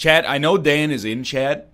Chat, I know Dan is in chat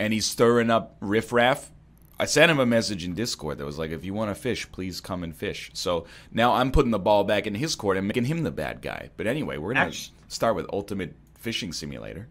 and he's stirring up riffraff. I sent him a message in Discord that was like, if you want to fish, please come and fish. So now I'm putting the ball back in his court and making him the bad guy. But anyway, we're going to start with Ultimate Fishing Simulator.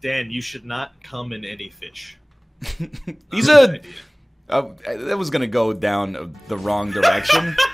Dan, you should not come in any fish. He's Not a. Uh, that was going to go down the wrong direction.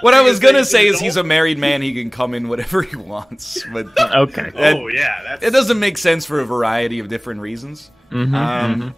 what I was going to say is he's a married man. He can come in whatever he wants. But Okay. That- Oh yeah, that's it doesn't make sense for a variety of different reasons. Mhm, Um, mhm.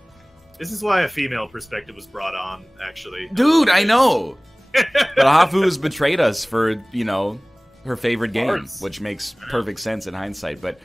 This is why a female perspective was brought on. Actually, Dude, I know. But Hafu has betrayed us for, you know, her favorite game, which makes perfect sense in hindsight. But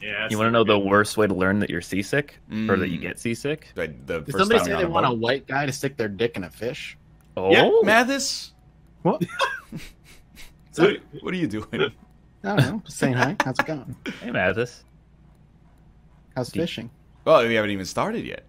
Yeah. You want to know the worst way to learn that you're seasick or that you Mm. get seasick? the, the Did first somebody say they on a want a white guy to stick their dick in a fish? Oh, Yeah, Mathas? What? What, what are you doing? I don't know. Just saying hi. How's it going? hey Mathas. How's Do you- fishing? Well, we haven't even started yet.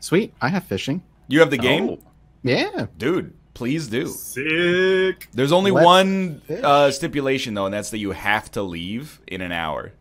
Sweet. I have fishing. You have the game? Oh. Yeah. Dude, please do. Sick. There's only Let's one uh, stipulation, though, and that's that you have to leave in an hour.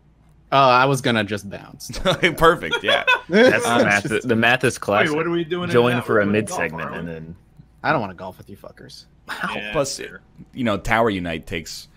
Oh, I was gonna just bounce. Perfect, yeah. That's Uh, the, Mathas, the Mathas class. Wait, what are we doing? in Join for a mid segment and then. I don't want to golf with you fuckers. Yeah, Plus, fair. you know, Tower Unite takes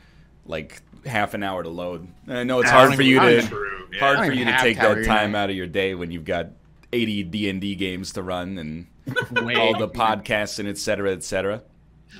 like half an hour to load. And I know it's I hard for you to True. Yeah. hard for you to take Tower that time Unite. out of your day when you've got 80 D&D games to run and all the podcasts and et cetera, et cetera.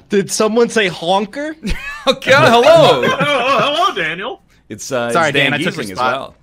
Did someone say honker? Okay, hello. Oh, hello, Daniel. It's uh, Sorry, it's Dan, Dan, I took your Gheesling as spot. well.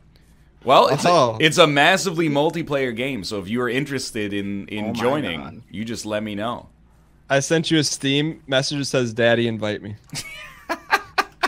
Well, it's Oh. a, it's a massively multiplayer game, so if you are interested in in Oh joining, God. you just let me know. I sent you a Steam message that says, "Daddy, invite me."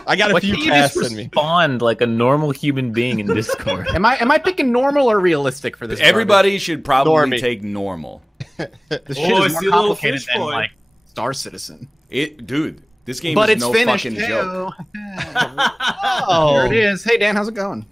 I got a Why few can't you just casts in me. respond like a normal human being in Discord? Am I am I picking normal or realistic for this? Everybody should probably Normie. take normal. garbage? This Oh, shit I is see a more little complicated fish than boy. like Star Citizen. It, dude, this game but is it's no finished. fucking joke. Oh, oh. There it is. Hey Dan, how's it going?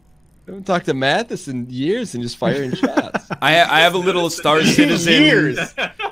I haven't talked to Mathas in years and just firing shots. I, I have a little Star Citizen, Years.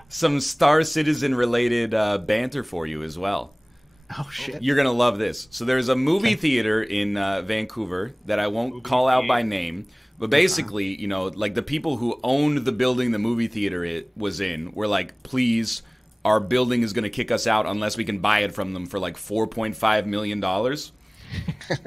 Some Star Citizen related uh, banter for you as well. Oh shit. You're gonna love this. So there's a movie theater in uh, Vancouver that I won't call out by name, but basically, you know, like the people who owned the building the movie theater it was in were like, please, our building is gonna kick us out unless we can buy it from them for like 4.5 million dollars.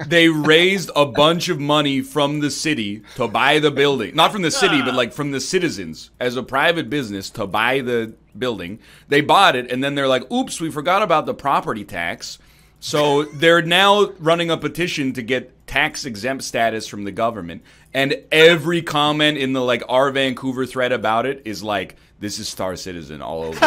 They raised a bunch of money from the city to buy the building. Not from the city, but like from the citizens as a private business to buy the building. They bought it and then they're like, oops, we forgot about the property tax. So they're now running a petition to get tax exempt status from the government. And every comment in the like our Vancouver thread about it is like, this is Star Citizen all over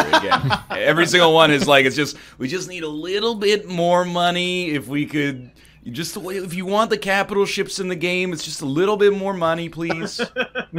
again. every single one is like, it's just, we just need a little bit more money. If we could, you just if you want the capital ships in the game, it's just a little bit more money, please.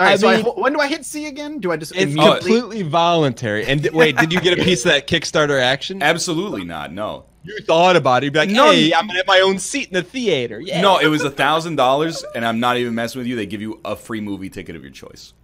All right, I so mean- ho- when do I hit C again? Do I just It's immediately? completely voluntary. And wait, did you get a piece of that Kickstarter action? Absolutely not. No. You thought about it. You'd be like, No. hey, I'm gonna have my own seat in the theater. Yeah. No, it was a thousand dollars, and I'm not even messing with you. They give you a free movie ticket of your choice.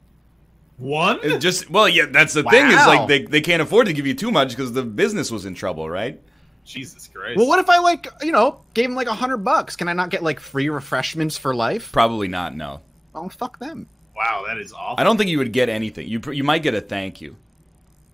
One. It just well, yeah, that's the thing is like they, they can't afford to give you too much because the business was in trouble, right? Jesus Christ. Well, what if I like you know gave him like a hundred bucks? Can I not get like free refreshments for life? Probably not. No, Oh fuck them. Wow, that is awful. I don't think you would get anything. You pr- you might get a thank you.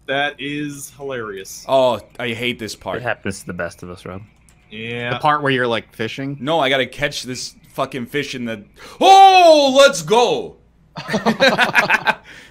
That is hilarious. Oh, I hate this part. It happens to the best of us, Rob. Yeah. The part where you're like fishing. No, I gotta catch this fucking fish in the. Oh, let's go.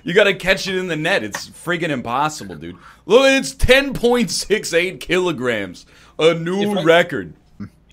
you gotta catch it in the net. It's friggin' impossible, dude. Look, it's ten point six eight kilograms, a new I- record.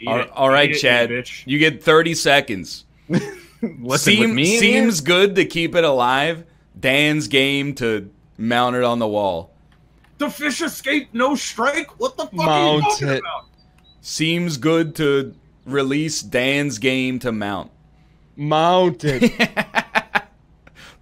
All, it. all right, Eat it, Chad. you. You get thirty seconds. Seem- with me. in seems good to keep it alive. Dan's game to mount it on the wall. The fish escaped, no strike. What the fuck are you Mount talking it. about? Seems good to release Dan's game to mount. Mounted.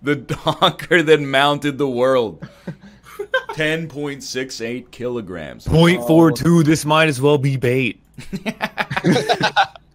The honker that mounted the world. 10.68 kilograms. Point four two. This might as well be bait. Can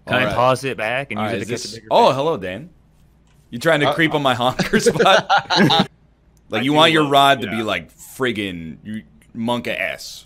All I right. pause it back and All use right, it to is catch a this- bigger oh, fish? hello, Dan. You trying to Uh, creep on my honker spot? like I you want your love- rod to yeah. be like friggin' you- Monka S.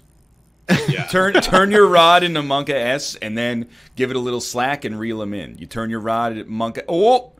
Yeah. Turn turn your rod into Monka S, and then give it a little slack and reel him in. You turn your rod at Monka. Oh,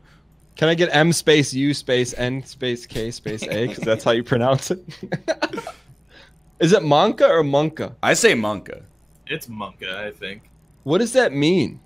Can I get M space U space N space K space A? Because that's how you pronounce it. Is it Monka or Monka? I say Monka. It's Monka, I think. What does that mean?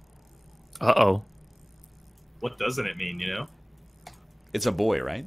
Uh oh. What doesn't it mean, you know? It's a boy, right?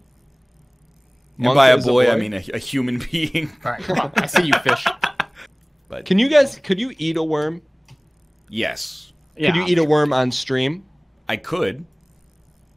and Monka by a is boy, I mean a, a human being. All right, I see you, fish. But Can you guys? Could you eat a worm? yes, Could you eat a worm on stream? I could.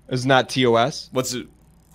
It's not TOS. What's it?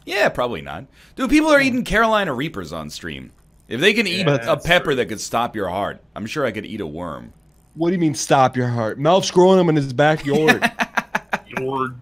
Yeah, probably not. Dude, people are eating Carolina Reapers on stream. If they can eat Yeah, a pepper true. that could stop your heart, I'm sure I could eat a worm. What do you mean stop your heart? Melf's growing them in his backyard. Your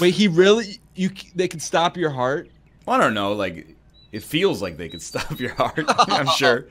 Wait, he really? You? They can stop your heart? Well, I don't know. Like, it feels like they could stop your heart. I'm sure.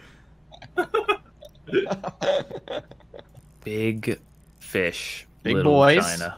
Big fish. Big little boys. China.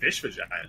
fish vagina.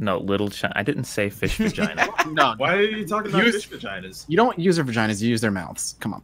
No, little China. I didn't say fish vagina. No, Why are you talking about Use- fish vaginas? you don't use their vaginas. You use their mouths. Come on.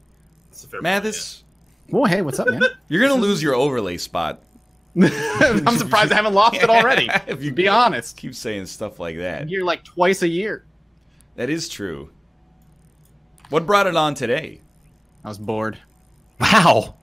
That's a fair point, Mathas, Whoa, hey, what's up, man? you're gonna lose your overlay spot. I'm surprised I haven't lost it already. if you To be honest, keep saying stuff like that. You're like twice a year. That is true. What brought it on today? I was bored. wow.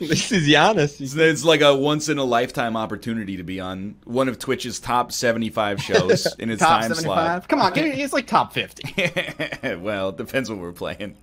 This is Giannis. It's, it's like a once in a lifetime opportunity to be on one of Twitch's top 75 shows in its Top time 75. Come on, give it's like top 50. well, it depends what we're playing.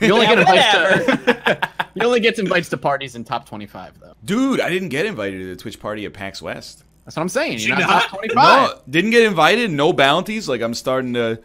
You only get invites to. you only get invites to parties in top 25 though. Dude, I didn't get invited to the Twitch party at PAX West. That's what I'm saying. You're not, not? top 25. No, didn't get invited. No bounties. Like I'm starting to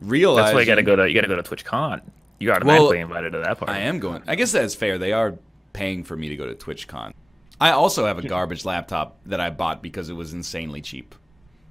realize. That's why you gotta go to you gotta go to TwitchCon. You got automatically invited to that party. I am going. I guess that's fair. They are paying for me to go to TwitchCon. I also have a garbage laptop that I bought because it was insanely cheap.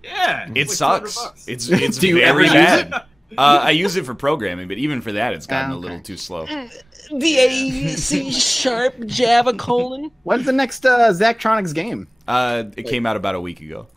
Yeah, It like sucks. It's it's Do very use bad. Uh, I use it for programming, but even for that, it's gotten Ah, a little too slow. The A C sharp Java colon. When's the next uh, Zachtronics game? Uh, it came out about a week ago.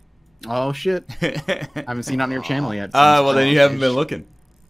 Oh shit! uh, I haven't seen it on your channel yet. well, then you haven't been looking.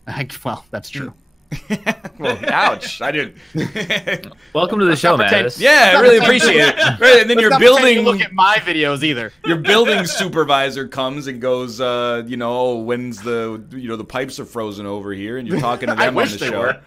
I, well, that's true. well, ouch! I didn't. Welcome to the show, pretend- Mathas. yeah, I really appreciate it. Right, and then Let's your building you look at my videos either. your building supervisor comes and goes, uh, you know, oh, when's the you know the pipes are frozen over here, and you're talking to I them on wish the they show. were.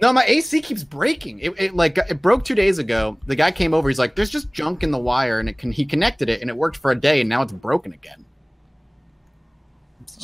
No, my AC keeps breaking. It, it like it broke two days ago. The guy came over. He's like, "There's just junk in the wire," and it can. He connected it, and it worked for a day, and now it's broken again.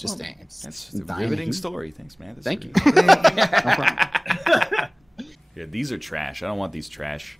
It's just Oh, dang. It's That's a dying. riveting story. Thanks, man. That's Thank you. really- No problem. yeah, these are trash. I don't want these trash.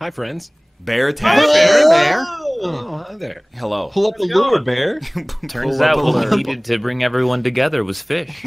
Hi, friends. Bear Hi, tag. Bear. Bear. Oh, hi there. Hello. Pull up the How's it lure, bear. Turns out what we needed to bring everyone together was fish.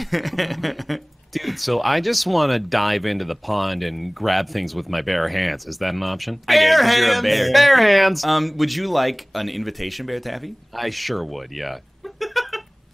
Dude, so I just want to dive into the pond and grab things with my bare hands. Is that an option? I get it, 'cause you're a bear. Bare hands. Um, would you like an invitation, Bear Taffy? I sure would, yeah.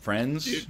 Friends?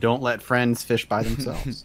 Don't let friends fish by themselves.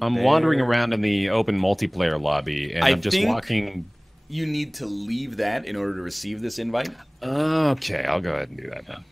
I'm Bear. wandering around in the open multiplayer lobby and I I am just think- walking. You need to leave that in order to receive this invite. Okay, I'll go ahead and do that now.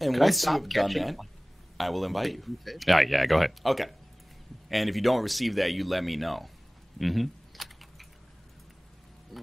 And Could I once you stop have done catching that, I will invite you. Fish? Yeah, yeah, go ahead. Okay. And if you don't receive that, you let me know. hmm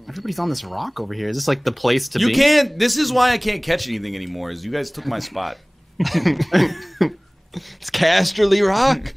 Everybody's on this rock over here. Is this like the place to You be? You can't. This is why I can't catch anything anymore. Is you guys took my spot. It's Casterly Rock.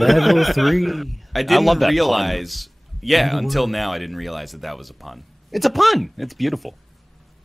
Level three. I didn't love that pun. realize. Yeah, until now I didn't realize that that was a pun. It's a pun. It's beautiful.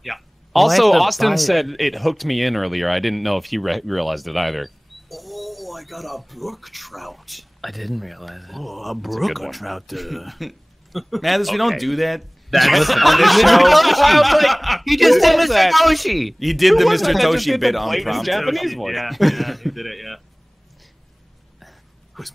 Yeah. Also, Austin bio- said it hooked me in earlier. I didn't know if he re- realized it either. Oh, I got a brook trout. I didn't realize it. Oh, a brook good one. trout. Man, this we don't do that. That's On this show, he just did Mr. that? Toshi. you did the Who was Mr. that that Toshi did bit on blatant prompt. Japanese voice? Yeah, yeah, he did it. Yeah.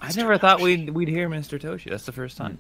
I never thought we'd we'd hear Mr. Toshi. That's the first time.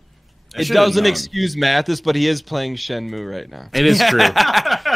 I It doesn't known. excuse Mathas, but he is playing Shenmue right now. It is true.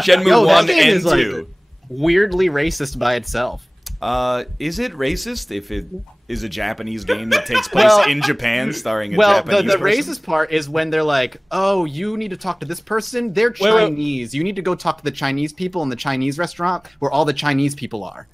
Shenmue Yo, that one game and is like- two. Weirdly racist by itself. Uh, is it racist if it is a Japanese game that takes place Well- in Japan, starring a Well, the, Japanese the person? racist part is when they're like, "Oh, you need to talk to this person. They're Wait, wait. Chinese. You need to go talk to the Chinese people in the Chinese restaurant where all the Chinese people are."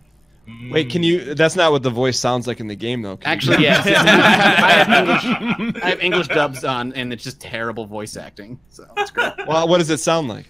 Wait, can you? That's not what the voice sounds like in the game, though. Can you- Actually, yes. I have English. I have English dubs on, and it's just terrible voice acting. So it's great. Well, what does it sound like?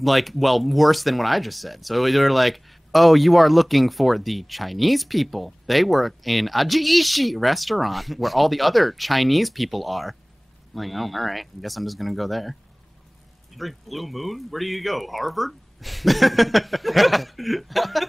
like well worse than what i just said so they're like oh you are looking for the chinese people they work in a jiishi restaurant where all the other chinese people are I'm like oh all right i guess i'm just gonna go there You drink Blue Moon? Where do you go? Harvard?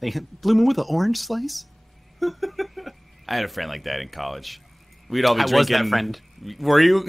They- blue moon with an orange slice I had a friend like that in college. We'd all be i was drinking. that friend Were you?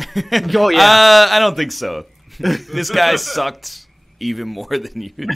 Oh, yeah. Uh, I don't think so. this guy sucked even more than you. did.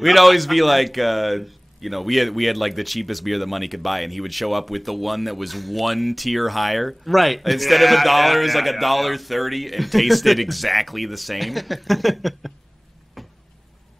We'd always be like, uh, you know, we had we had like the cheapest beer that money could buy, and he would show up with the one that was one tier higher. right Instead of a dollar, yeah, it was like a dollar yeah. thirty, and tasted exactly the same.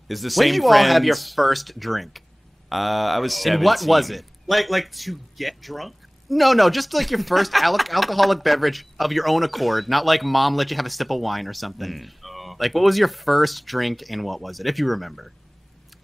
Is the when same did you all have your first drink Uh, I was and what was it Like like to get drunk? no no just like your first al- alcoholic beverage of your own accord not like mom let you have a sip of wine or something Hmm. Like what was your first drink and what was it if you remember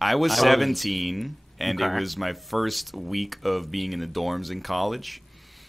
I was I was- 17, and Okay. it was my first week of being in the dorms in college.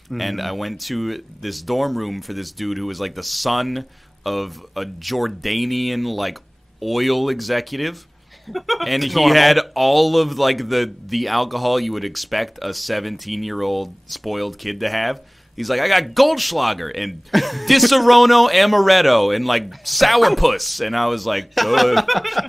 Mm-hmm. And I went to this dorm room for this dude who was like the son of a Jordanian like oil executive. And he had all of like the the alcohol you would expect a 17 year old spoiled kid to have. He's like, I got Goldschlager and Disaronno Amaretto and like Sourpuss, and I was like, uh,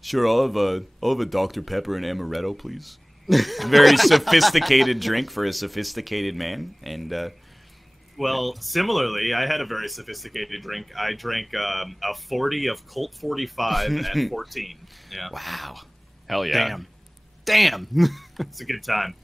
Sure, I'll have a I'll have a Dr Pepper and amaretto, please. Very sophisticated drink for a sophisticated man, and uh, Well, similarly, I had a very sophisticated drink. I drank um, a 40 of Colt 45 at 14. Yeah, wow, Hell yeah. damn damn it's a good time.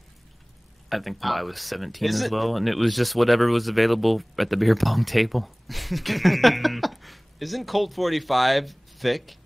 I think I was 17 Is as it- well, and it was just whatever was available at the beer pong table. Isn't Colt 45 thick?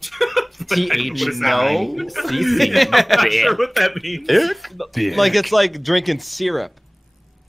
Th What does that no mean? cc I'm not sure what that means. Like it's like drinking syrup.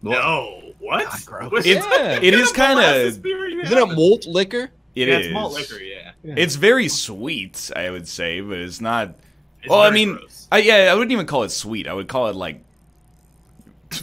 No, what? God, gross. What's- It's- kind of kinda- molasses beer are you Isn't it having? malt liquor? It yeah, is. it's malt liquor. Yeah, It's very sweet, I would say, but it's not. It's well, I mean. I, yeah, I wouldn't even call it sweet. I would call it like.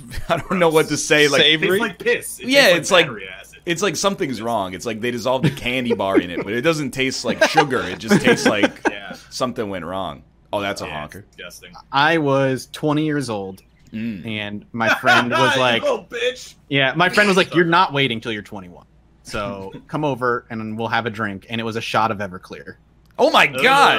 I don't know what to say. Like, Savory? It tastes like piss. It Yeah, tastes it's like- battery acid. it's like something's wrong. It's like they dissolved a candy bar in it, but it doesn't taste like sugar. It just tastes like yeah, something went wrong. Oh, that's a yeah, honker. disgusting. I was 20 years old, Mm. and my friend was like, "Oh, bitch." "Yeah." My friend was like, "You're not waiting till you're 21, so come over and we'll have a drink." And it was a shot of Everclear. Oh my god,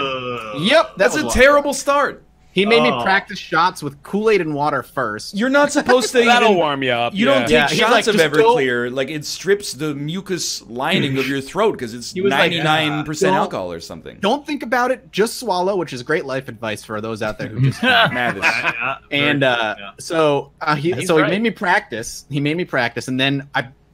Ugh. Yep, that's was a what- terrible start. He made me Oh. practice shots with Kool Aid and water first. You're not supposed to. That'll even- warm you up. You yeah. don't take Yeah, shots like, of just go- Everclear. Like it strips the mucus lining of your throat because it's He was like, ninety nine percent "Don't- alcohol or something. Don't think about it. Just swallow, which is great life advice for those out there who just. Mad as- Yeah, and uh, so uh, he He's so he right. made me practice. He made me practice, and then I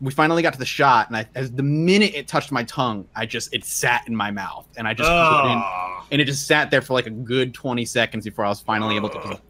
we finally got to the shot, and I as the minute it touched my tongue, I just it sat in my mouth, and I just couldn't, Oh. Ah. and it just sat there for like a good twenty seconds before I was finally able to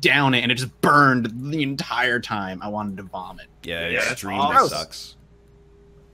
down it, and it just burned the entire time. I wanted to vomit. yeah, it Yeah, that's extremely awesome. sucks.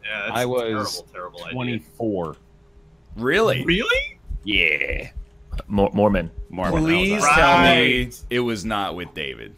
Yeah, that's I a was terrible, terrible idea. 24. Really? Really? Yeah. Mor- Mormon. Mormon. Please tell me it was not with David.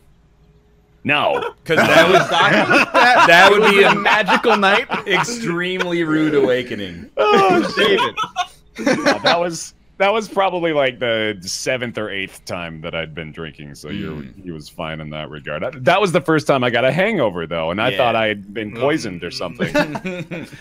No. Because that was that, that would be a a magical night. extremely rude awakening. Oh, David. That was that was probably like the seventh or eighth time that I'd been drinking, so you Mm. he was fine in that regard. That- That was the first time I got a hangover though, and I Yeah. thought I had been poisoned or something.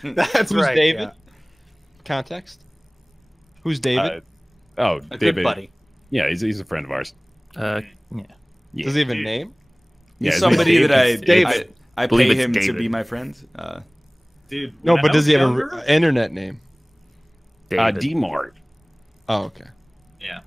That's Who's right. David? yeah. Context. Who's David? Uh, oh, A David. good buddy. Yeah, he's, he's a friend of ours. Uh, yeah. Yeah. Does he have a name? Yeah, He's somebody that I David. I, I pay it's him to be my friend. Uh, Dude. No, but does was he have younger- an internet name? Uh, David. D-Mart. Oh, okay. Yeah.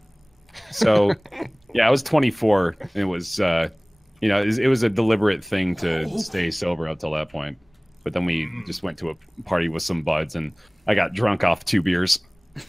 So, yeah, I was 24. and It was, uh, you know, it was, it was a deliberate thing to stay sober up till that point. But then we just went to a party with some buds, and I got drunk off two beers.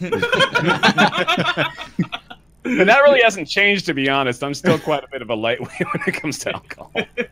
and that really hasn't changed, to be honest. I'm still quite a bit of a lightweight when it comes to alcohol. It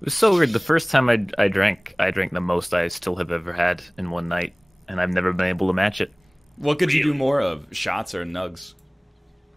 was so weird. The first time I, I drank, I drank the most I still have ever had in one night, and I've never been able to match it. What could you do more of? Shots or nugs?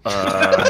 Uh,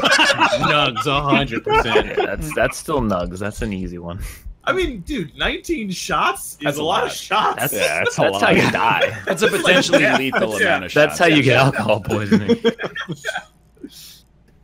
Nugs, hundred percent. that's that's still nugs. That's an easy one. I mean, dude, 19 shots is That's a a lot, lot. of shots. That's Yeah, that's a that's lot. how you die. That's a potentially Yeah, lethal yeah. amount of That's shots. That's how you get alcohol poisoning.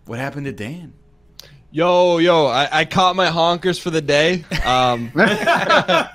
What happened to Dan? Yo, yo, I, I caught my honkers for the day. Um, uh,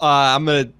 I'm gonna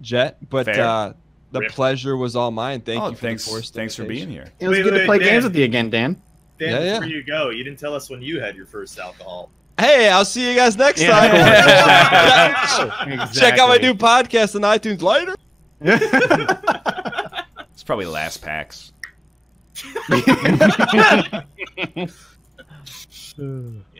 jet, but uh, the Rip. pleasure was all mine. Thank oh, you for thanks. the forced Thanks for being here. It was Wait, good wait, to play Dan. games with you again, Dan. Dan, Yeah, yeah. before you go, you didn't tell us when you had your first alcohol. Hey, I'll see you guys next Yeah. time. Check out my new podcast on iTunes later. It's probably last packs. Yeah.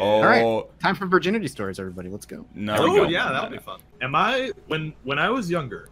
Oh, right. Time for virginity stories, everybody. Let's go. no. Oh go. yeah, that'll be fun. Am I when when I was younger?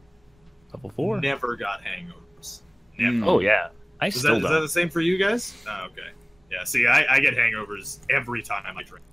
Level four. Never got hangovers. Never. Mm. Oh yeah, I Is still that, is that don't. the same for you guys? Oh, okay. Yeah. See, I, I get hangovers every time I drink,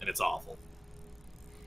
and it's awful.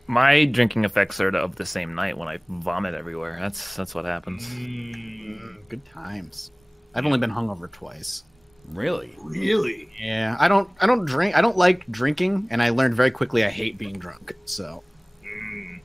My drinking effects are of the same night when I vomit everywhere. That's that's what happens. Mm, Good times. I've only been hungover twice. Really? really? Yeah, I don't. I don't drink. I don't like drinking, and I learned very quickly I hate being drunk. So Mm.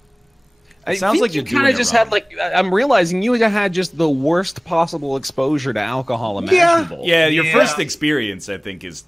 It sounds like you kind of just wrong. had like I- I'm realizing you had just the worst possible exposure to alcohol imaginable. Yeah, your Yeah. first experience, I think, is.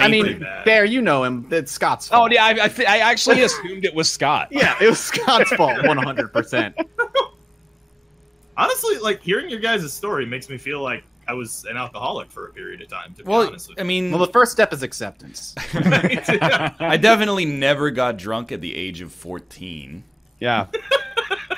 I mean, bad. Bear, you know him. It's Scott's oh, Fault. Oh yeah, I I, th- I actually assumed it was Scott. yeah, it was Scott's fault, one hundred percent. Honestly, like hearing your guys' story makes me feel like I was an alcoholic for a period of time. To be well, honest with I mean, Well, the first step is acceptance. I definitely never got drunk at the age of 14. Yeah,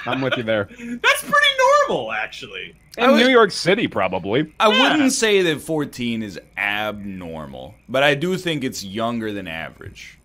I'm with you there. That's pretty normal, actually. In would- New York City, probably. I Yeah. wouldn't say that 14 is abnormal, but I do think it's younger than average.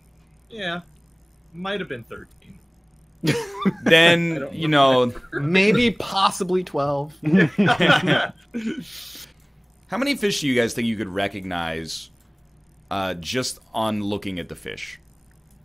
Yeah, might have been thirteen. Then, don't you know, Maybe, possibly twelve. how many fish do you guys think you could recognize uh, just on looking at the fish?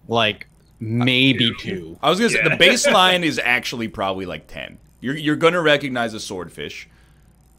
Like maybe two. I was gonna say the baseline is actually probably like 10. You're, you're gonna recognize a swordfish.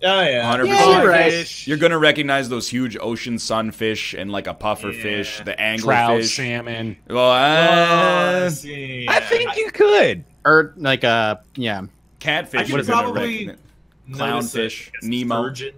Oh yeah, 100%. Yeah, you're right. You're gonna recognize those huge ocean sunfish and like a puffer Yeah. fish, the Trout, anglerfish. salmon. Well, Oh, uh, see, I think you could. Or like a yeah. catfish. I could probably recognize- Notice it. clownfish, It's Nemo. sturgeon.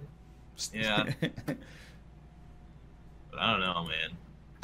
Yeah, I don't know, man.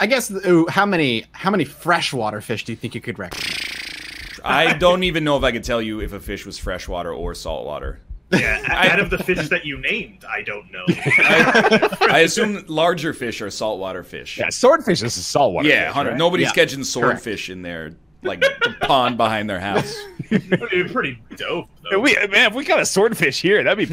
I guess ooh, how many how many freshwater fish do you think you could recognize? I don't even know if I could tell you if a fish was freshwater or saltwater. Yeah, out of the fish that you named, I don't know. I assume larger fish are saltwater fish. Yeah, swordfish is a saltwater. Yeah, fish, right? nobody's Yeah, catching swordfish in there, like the pond behind their house. It'd be pretty dope, Yeah, though. we, man, if we got a swordfish here, that'd be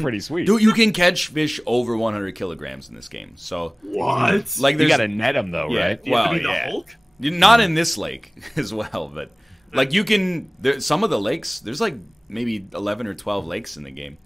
pretty sweet. Dude, you can catch fish over 100 kilograms in this game. So, what? like, you gotta net them though, Yeah, right? You have to well, be the yeah. Hulk? not in this lake as well, but like you can. There, some of the lakes, there's like maybe 11 or 12 lakes in the game.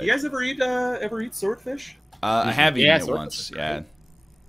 You guys ever eat uh, ever eat swordfish? Uh, I have eaten Yeah, it once. Yeah,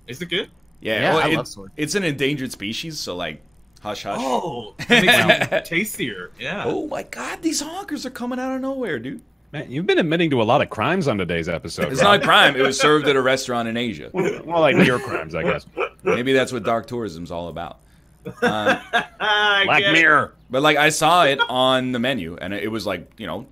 Is it good? yeah. Yeah, well, I it- love sword. It's an endangered species, so like, hush, hush. Oh, that tastier. Yeah. Oh my god, these honkers are coming out of nowhere, dude. Man, you've been admitting to a lot of crimes on today's episode. It's Rob. not a crime. It was served at a restaurant in Asia. well, like your crimes, I guess. Maybe that's what dark tourism's all about. I Black. Mirror. but like, I saw it on the menu, and it was like, you know,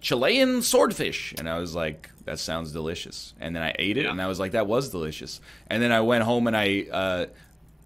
Chilean swordfish, and I was like, that sounds delicious. And then I ate it, Yeah. and I was like, that was delicious. And then I went home and I uh,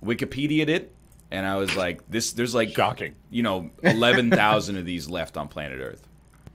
Wikipedia'd it, and I was like, this, there's like, Shocking. you know, eleven thousand of these left on planet Earth.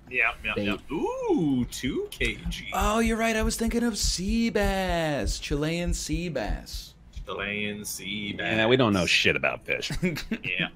Yeah, yeah, yeah. Ooh, two kg. Oh, you're right. I was thinking of sea bass, Chilean sea bass. Chilean sea bass. Yeah, we don't know shit about fish. Yeah,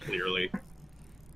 clearly.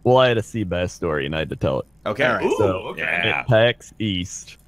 Well, I had a sea bass story and I had to tell it. Okay. All right. Ooh, So- okay. Yeah. At PAX East.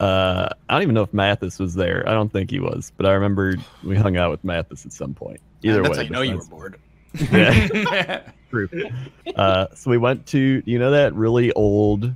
Uh, I don't even know if Mathas was there. I don't think he was, but I remember we hung out with Mathas at some point. Either That's way, I know you were bored. Yeah, true. Uh, so we went to you know that really old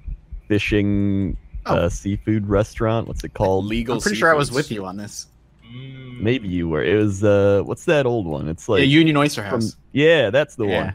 fishing Oh. uh, seafood restaurant. What's it called? Legal. I'm pretty sure I was with you on this. Mm. Maybe you were. It was uh, what's that old one? It's like yeah, Union Oyster from House. yeah, that's the Yeah. one.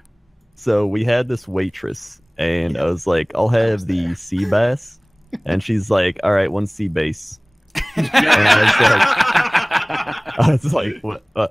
So we had this waitress, and I was like, "I'll have the sea bass," and she's like, "All right, one C base." and I was like, I was like, what? Uh,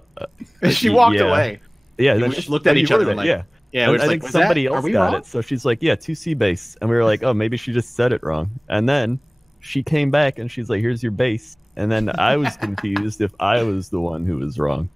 uh, she walked yeah. away. yeah. And Then we she just looked at each other like, yeah. Yeah, I, I like, think "Was that- somebody else got wrong?" it. So she's like, yeah, two C base, and we were like, oh, maybe she just said it wrong. And then she came back and she's like, here's your base. And then I was confused if I was the one who was wrong.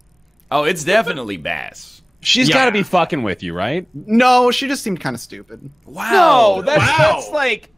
Oh, it's definitely Bass. She's Yeah. got to be fucking with you, right? No, she just seemed kind of stupid. Wow. No, that's, Wow. that's like.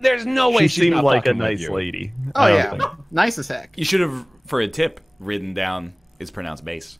There's no way she she's seemed not like a nice lady. Oh yeah, think- nice as heck. You should have, for a tip, written down it's pronounced base.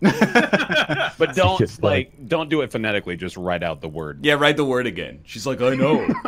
But don't Just like don't do it phonetically. Just write out the word. Yeah, write the word again. She's like, I know.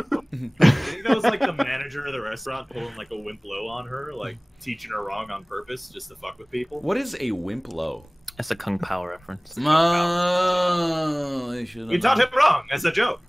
That was like the manager of the restaurant pulling like a Wimp Lo on her, like teaching her wrong on purpose just to fuck with people. what is a Wimp Lo? That's a Kung Pow reference. Oh, You taught him wrong as a joke.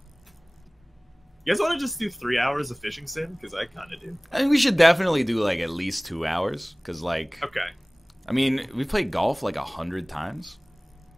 You guys want to just do three hours of fishing sim? Because I kind of do. I think we should definitely do like at least two hours. Because, like, Okay. I mean, we played golf like a hundred times.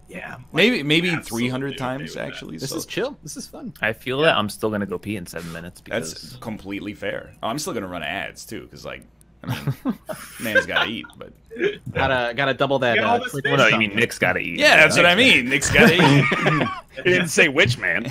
Yeah. Like, Maybe, maybe absolutely 300 okay times, with that. actually. This so is chill. This is fun. I feel that I'm still gonna go pee in seven minutes because that's completely fair. Oh, I'm still going to run ads, too. Because, like, I mean, man's got to eat. But Gotta gotta double that. Get Uh, this click fish well, no, you mean Nick's got to eat. yeah, that's what I mean. Nick's got to He didn't say which man.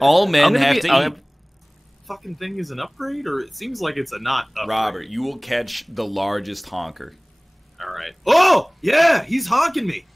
All men have be- to I'm- eat. Fucking thing is an upgrade, or it seems like it's a not upgrade. Robert, you will catch the largest honker. All right. Oh yeah, he's honking me.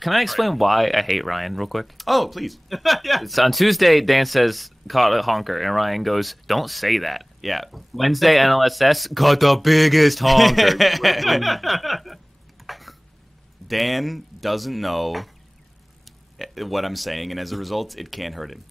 Can I explain why I hate Ryan real quick? Oh, please. yeah. It's on Tuesday. Dan says caught a honker, and Ryan goes, "Don't say that." Yeah. Wednesday NLSS got the biggest honker. Dan doesn't know what I'm saying, and as a result, it can't hurt him.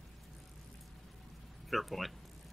Fair point.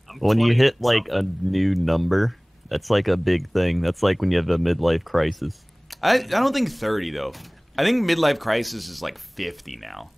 I'm When you hit like a new number, that's like a big thing. That's like when you have a midlife crisis. I, I don't think 30 though. I think midlife crisis is like 50 now,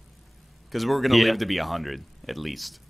because we're gonna Yeah. live to be 100 at least.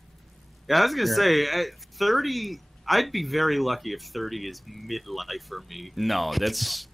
Yeah, I was gonna say uh, thirty. I'd be very lucky if thirty is midlife for me. No, that's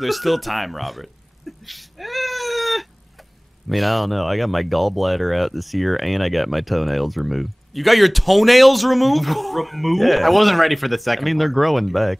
there's still time, Robert. Eh, I mean, I don't know. I got my gallbladder out this year, and I got my toenails removed. You got your toenails removed? remove. Yeah. I wasn't ready for the second. I mean, they're growing back.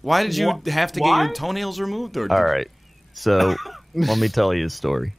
Why did you Wha- have to get your toenails removed? Or All right. So let me tell you a story.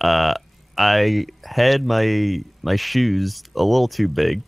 Uh, I had my my shoes a little too big,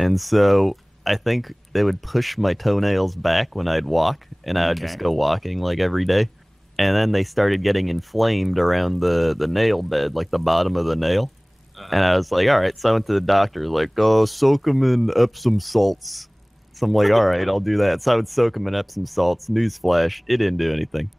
and so I think they would push my toenails back when I'd walk, and I would just go walking like every day. And then they started getting inflamed around the the nail bed, like the bottom of the nail. Uh-huh. And I was like, all right. So I went to the doctor, like, oh, soak them in Epsom salts. So I'm like, all right, I'll do that. So I would soak them in Epsom salts. Newsflash, it didn't do anything.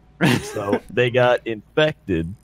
So they got infected,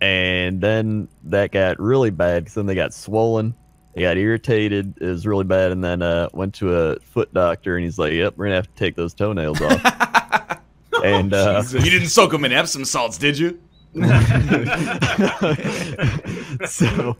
and then that got really bad because then they got swollen. They got irritated. It was really bad. And then uh, went to a foot doctor, and he's like, yep, we're gonna have to take those toenails off. and uh, you didn't soak them in Epsom salts, did you? so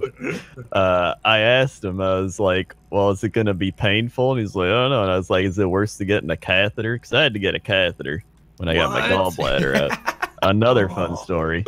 uh, I asked him, I was like, well, is it going to be painful? And he's like, oh, no. And I was like, is it worse to get in a catheter? Because I had to get a catheter when I got my gallbladder out. Another fun story,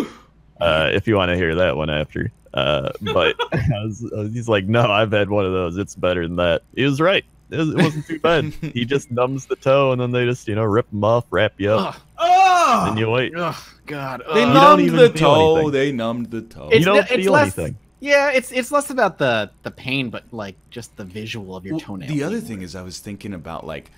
uh, if you want to hear that one after. Uh, but I was, I was- he's like, no, I've had one of those. It's better than that. He was right. It, was, it wasn't too bad. he just numbs the toe and then they just, you know, rip them off, wrap you up, Oh! and you wait. Ugh, God. They ugh. don't numbed the toe. anything. They numbed the toe. It's you don't it's feel less- anything. Yeah, it's it's less about the the pain, but like just the visual of your Well, toenail. The other thing is, I was thinking about like,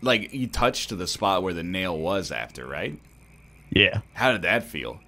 like you touched to the spot where the nail was after, right? Yeah. How did that feel?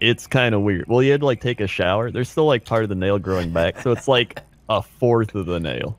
It's kind of weird. Well, you had to like take a shower. There's still like part of the nail growing back, so it's like a fourth of the nail,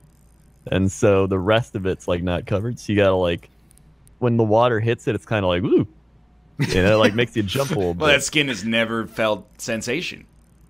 and so the rest of it's like not covered. So you gotta like, when the water hits it, it's kind of like ooh, you know, like makes you jump a little bit. Well, that skin has never felt sensation.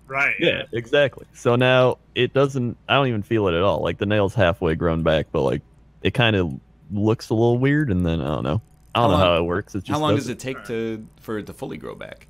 Right. yeah, exactly. So now it doesn't. I don't even feel it at all. Like the nail's halfway grown back, but like it kind of looks a little weird, and then I don't know. I don't How know long- how it works. It just How long does does it take to for it to fully grow back?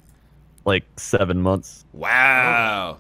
Like seven months. Wow.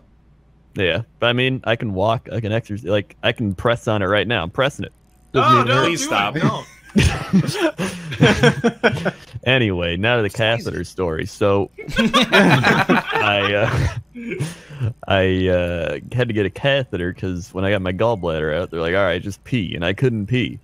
Yeah, but I mean, I can walk, I can exercise, like I can press on it right now. I'm pressing it. Doesn't No, even no. Please stop. It. No. Anyway, now to the catheter story. So, I uh, I uh, had to get a catheter because when I got my gallbladder out, they're like, "All right, just pee," and I couldn't pee,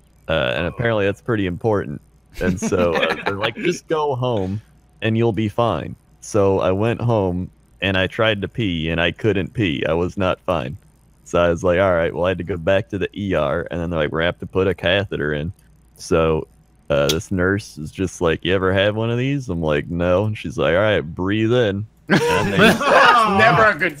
uh, and apparently that's pretty important. And so uh, they're like, "Just go home, and you'll be fine." So I went home and I tried to pee, and I couldn't pee. I was not fine. So I was like, "All right, well, I had to go back to the ER," and then they're like, "We're gonna have to put a catheter in." So uh, this nurse is just like, "You ever had one of these?" I'm like, "No." And she's like, "All right, breathe in." They, That's never a good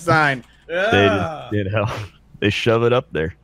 sign. they Yeah. just, you know, they shove it up there.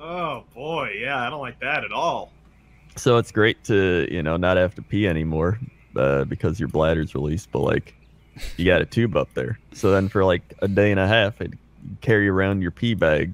Oh boy, yeah, I don't like that at all. So it's great to, you know, not have to pee anymore uh, because your bladder's released, but like you got a tube up there. So then for like a day and a half, I'd carry around your pee bag,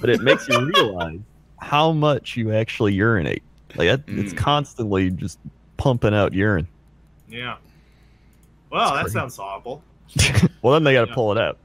but it makes you realize how much you actually urinate. Like that, it's Mm. constantly just pumping out urine. Yeah. Well, that sounds awful. well, then they got to Yeah. pull it out.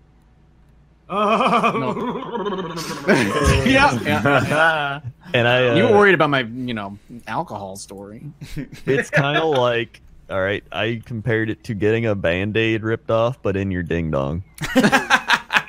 Oh. yeah, yeah. And I, uh, You were worried about my, you know, alcohol story. it's kind of like, all right, I compared it to getting a band aid ripped off, but in your ding dong.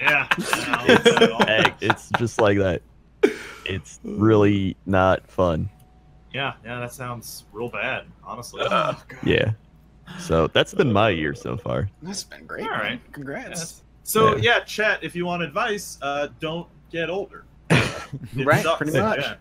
Yeah. I don't like that at all. Ag- it's just like that. It's really not fun. Yeah, yeah, that sounds real bad, honestly. Yeah. So that's been my year so far. That's been great. All man. right. Congrats. Yes. So Yeah. yeah, chat. If you want advice, uh, don't get older. Right, sucks, pretty much. Yeah. It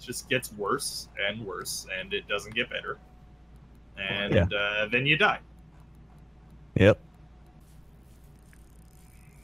just gets worse and worse, and it doesn't get better. And Yeah. uh, then you die. Yep.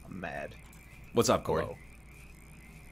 I'm mad. What's up, Corey? Hello.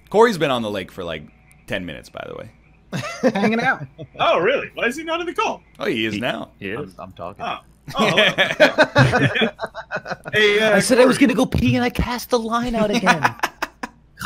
Corey's been on the lake for like ten minutes, by the way. Hanging out. Oh, really? Why is he not in the call? Oh, he is now. Yeah. I'm, I'm talking. Oh. Oh, hey, uh, I said I was gonna go pee and I cast the line out again. God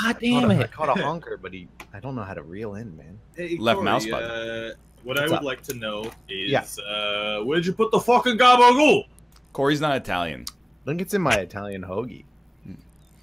I damn caught a- I it! caught a honker, but he. I don't know how to reel in, man. Hey, Left Corey, mouse button. Uh, what I would up? like to know is, Yeah. uh, where'd you put the fucking gabagool? Corey's not Italian. I think it's in my Italian hoagie.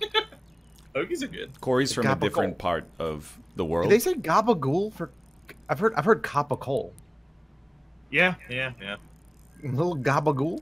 Hoagies are good. Corey's from a different part of the world. Did world. they say gabagool for? I've heard. I've heard capacol. Yeah, yeah, yeah. Little gabagool.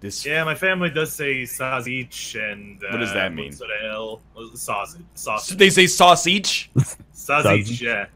This Yeah, my family does say sausage and uh, What does that mean? Mozzarella, sausage, sausage, they say sausage. sausage. Yeah,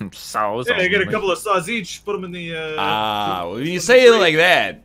Sauce. yeah. I get a couple of sausage, put them in the. Uh, Ah, put- when you say it like that,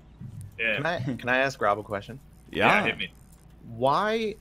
yeah. Can I? Can I ask Rob a question? yeah, yeah. hit me. Why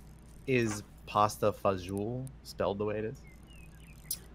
is pasta fajoule spelled the way it is?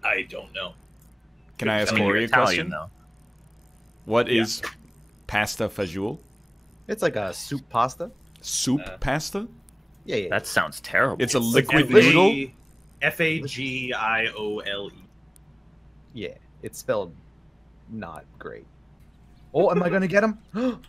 I don't know. Can I ask I mean, Corey a question? though. What Yeah. is pasta fajoule? It's like a soup pasta. Soup Uh, pasta? Yeah, yeah. That sounds terrible. It's a liquid F A- noodle. F A G I O L E. yeah. It's spelled not great. Oh, am I gonna get him?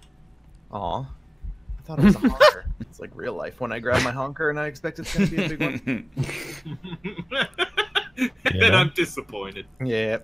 Aw. I thought it was a honker. it's like real life. When I grab my honker and I expect it's gonna be a big one. and Yeah. I'm disappointed. Yeah.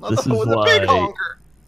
Not This the is with the big why-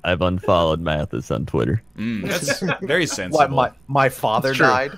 I've unfollowed Mathas on Twitter. Mm, that's very sensible. What my my father died.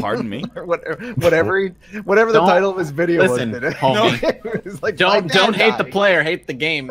Pardon me. Or whatever he, whatever the Don't- title of his video listen, was. homie. it's like Don't don't hate the player, hate the game.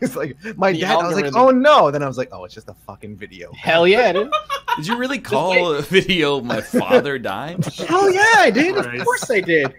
He's like my The dad. I was like, oh no. Then I was like, oh, it's just a fucking video. Hell yeah, dude. Did you really call a video "My Father Died"? Hell yeah, I did. Of course I did.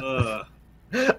Uh,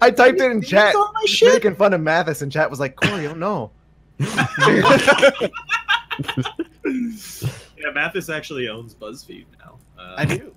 I typed it in chat, my shit. making fun of Mathas, and chat was like, Corey, oh no. yeah, Mathas actually owns BuzzFeed now. Uh, I do.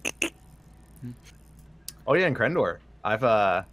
oh yeah, and Krendor. I've uh,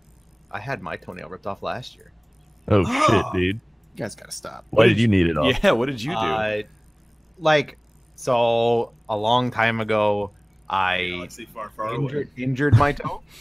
I had my toenail ripped off last year. Oh shit, dude! You guys gotta stop. Why did you need it off? Yeah, what did you do? Uh, like, so a long time ago, I far, far injured, injured my toe.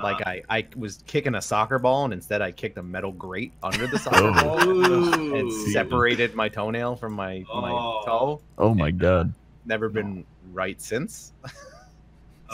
Uh, Like I, I was kicking a soccer ball and instead I kicked a metal grate under the soccer Oh. ball Ooh. and separated my toenail from my, Oh. my toe. Oh my god! Never been right since.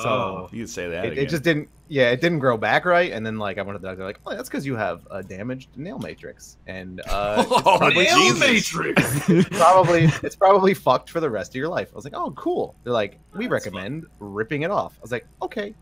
Oh. so you could say that. it, again. it just didn't. Yeah, it didn't grow back right. And then like I went to the doctor, like, oh, that's because you have a damaged nail matrix, and uh, it's Oh, probably, Nail Jesus. Matrix. probably it's probably fucked for the rest of your life. I was like, oh, cool. They're like, we That's recommend ripping it off. I was like, okay,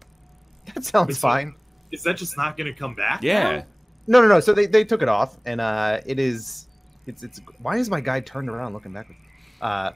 that sounds Is it- fine. Is that just not going to come back? yeah. No, no, no. So they, they took it off, and uh, it is it's it's. Why is my guy turned around looking backwards? Uh,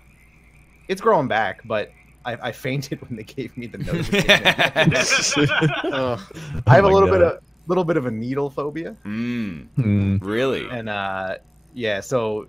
it's growing back, but I, I fainted when they gave me the notification. Ugh. I have Oh a my little bit of little bit of a needle phobia, Mm, Hmm. really? and uh, yeah, so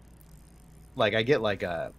like I get like a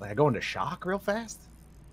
like I go into shock real fast.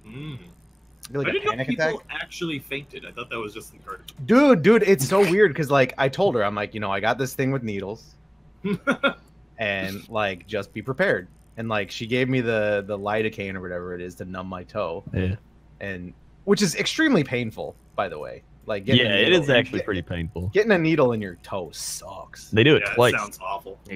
Mm. I get like I a didn't know panic people attack. actually fainted. I thought that was just in. Dude, dude, it's so weird because like I told her, I'm like, you know, I got this thing with needles, and like just be prepared. And like she gave me the the lidocaine or whatever it is to numb my toe, Yeah. and which is extremely painful, by the way. Like getting Yeah, a it needle- is actually get- pretty painful. Getting a needle in your toe sucks. They do it yeah, twice. It sounds awful. Yeah,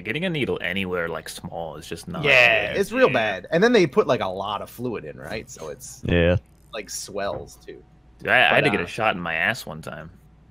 getting a needle anywhere like small is just not. yeah, it's real yeah. bad. And then they put like a lot of fluid in, right? So it's Yeah. like swells too. Dude, I, I had to But, get uh, a shot in my ass one time.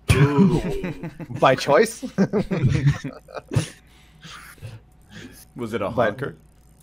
By choice? Was it a But- honker?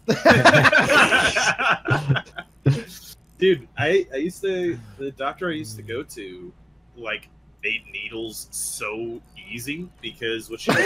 Dude, I, I used to the doctor I used to go to like made needles so easy because what she would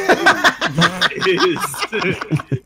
do is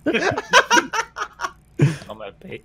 On my pay.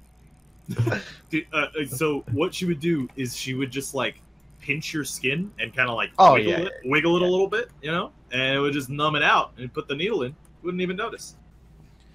Dude, uh, uh, so what she would do is she would just like pinch your skin and kind of like Oh, wiggle, yeah, it, wiggle it a little bit, you know, and it would just numb it out and put the needle in. Wouldn't even notice.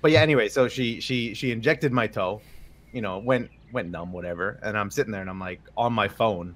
But yeah, anyway, so she she she injected my toe, you know, went went numb, whatever, and I'm sitting there and I'm like on my phone,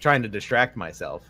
trying to distract myself,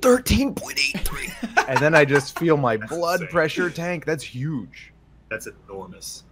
Thirteen point eight three. and then I just feel my That's blood insane. pressure tank. That's huge. That's enormous.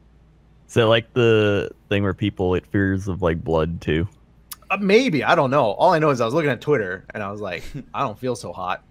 So like the thing where people it fears of like blood too. Uh, maybe I don't know. All I know is I was looking at Twitter and I was like, I don't feel so hot.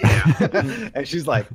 and she's like,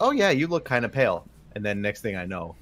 Oh yeah, you look kind of pale. And then next thing I know,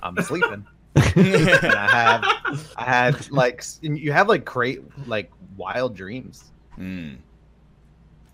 I'm sleeping. and I have, I had like, you have like great, like wild dreams. Mm.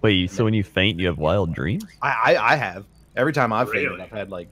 Wait, so when you faint, you have wild dreams? I, I, I have every time I've fainted, I've had like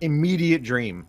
immediate dream.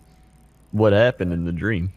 What happened in the dream?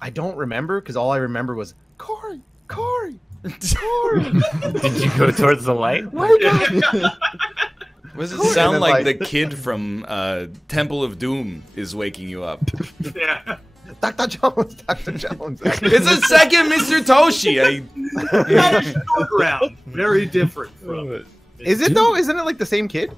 I don't remember because all I remember was Corey, Corey, Corey. Did you go towards the light? What does it sound like, like- the kid from uh, Temple of Doom is waking you up? yeah. Dr. Jones, Dr. Jones. it's a second Mr. Toshi. I, Not a short round. Very different from it. Is it though? Isn't it like the same kid?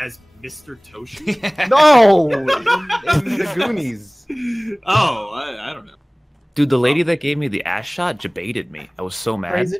as Mr. Toshi. No, in, in the Goonies. oh, I, I don't know. Dude, the lady that gave me the ass shot debated me. I was so mad. Crazy.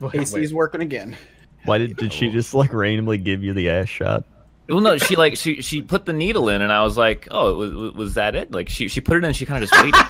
Wait, AC's working again. Why did did she just like randomly give you the ass shot? Well, no, she like she she put the needle in, and I was like, oh, was, was that it? Like she she put it in, and she kind of just waited,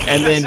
and then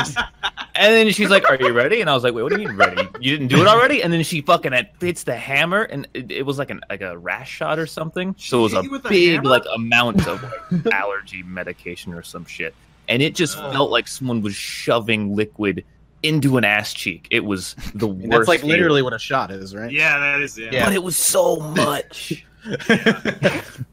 and then she's like, are you ready? And I was like, wait, what do you mean ready? You didn't do it already? And then she fucking had- hits the hammer, and it, it was like an like a rash shot or something. So it was She a you a big hammer? like amount of like, allergy medication or some shit, and it just Oh. felt like someone was shoving liquid into an ass cheek. It was the I mean, worst. that's like feeling. literally what a shot is, right? Yeah, that is it. Yeah. but it was so much. Man,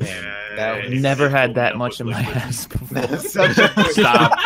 Yeah, that was Never had that much in my liquid. ass before. that's Stop.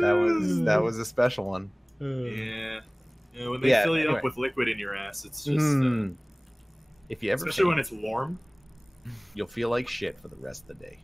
that was that was a special one. Yeah. Yeah, when they Yeah, fill you anyway. up with liquid in your ass, it's just, uh, Mm. If you ever especially when it's warm. you'll feel like shit for the rest of the day.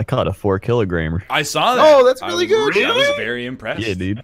I caught a four kilogrammer. I saw that. Oh, that's really was- good. I was very impressed. Yeah, dude.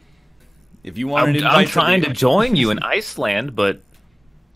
If you want, I'm, I'm trying to somebody- join you in Iceland, but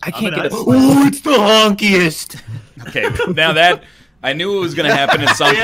I can't get it. Iceland. Oh, it's the honkiest. Okay, now that I knew it was going to happen at some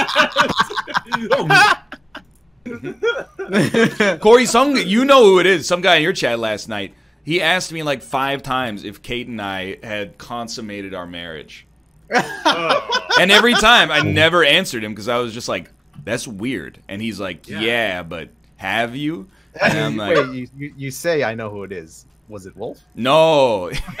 point. Corey, some you know who it is. Some guy in your chat last night. He asked me like five times if Kate and I had consummated our marriage. and every time I never answered him because I was just like, "That's weird." And he's like, Yeah. "Yeah, but have you?" And I'm like, Wait, you, you, you say I know who it is. Was it Wolf? "No."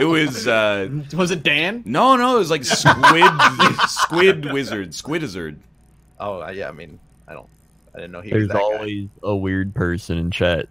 it was. uh Was it Dan? No, no, it was like Squid, Squid Wizard, Squidizard. Oh, yeah. I mean, I don't. I didn't know he was There's that guy. always a weird person in chat.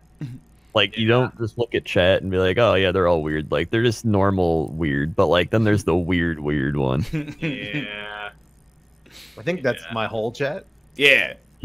Like you don't just look at chat and be like, "Oh yeah, they're all weird." Like they're just normal weird, but like then there's the weird weird one. yeah. I think that's Yeah. my whole chat. Yeah,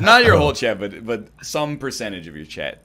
not your whole chat, but but some percentage of your chat.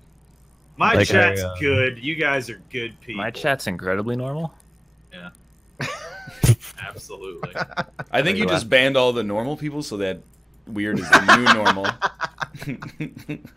My Like, chat's I, uh, good. You guys are good people. My chat's incredibly normal. Yeah. Absolutely. I think you just banned all the normal people so that weird is the new normal.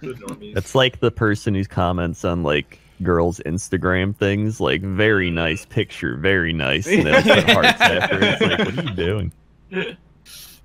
It's like the person who comments on like girls' Instagram things, like very mm. nice picture, very nice, and then put hearts after. It's like, what are you doing?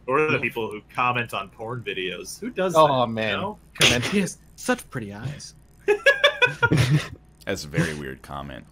or the people who comment on porn videos. Who does Oh that? man, you know? comment. He has such pretty eyes. That's a very weird comment.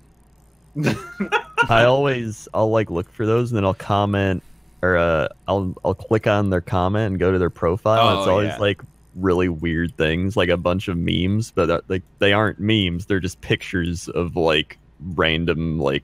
I always I'll like look for those and then I'll comment or uh I'll I'll click on their comment and go to their profile. and it's Oh, always yeah. like really weird things, like a bunch of memes, but they're- like they aren't memes. They're just pictures of like random like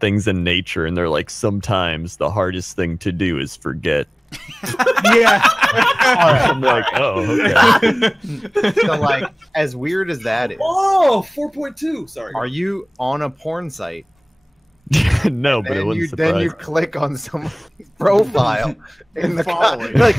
things in nature, and they're like sometimes the hardest thing to do is forget. Yeah. I'm like, oh, okay. so like, as weird as that is, Oh, 4.2. Sorry. are you on a porn site? no, but it Then you wouldn't then surprise. you click on someone's profile in the Follow com- like.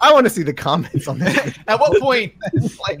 I want to see the comments on that. At what point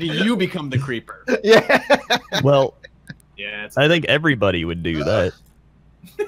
do you become the creeper? yeah. Well, Yeah, I think everybody would do that.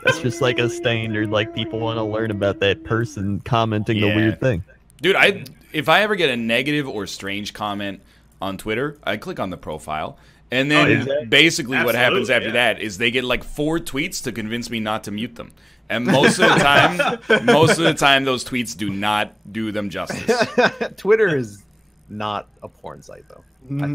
That's just like a standard. Like people want to learn about that person commenting the weird thing. Dude, I if I ever get a negative or strange comment on Twitter, I click on the profile. And oh, then Oh, yeah. basically what happens after yeah. that is they get like four tweets to convince me not to mute them. And most of the time, most of the time those tweets do not do them justice. Twitter is not a porn site though. I mm.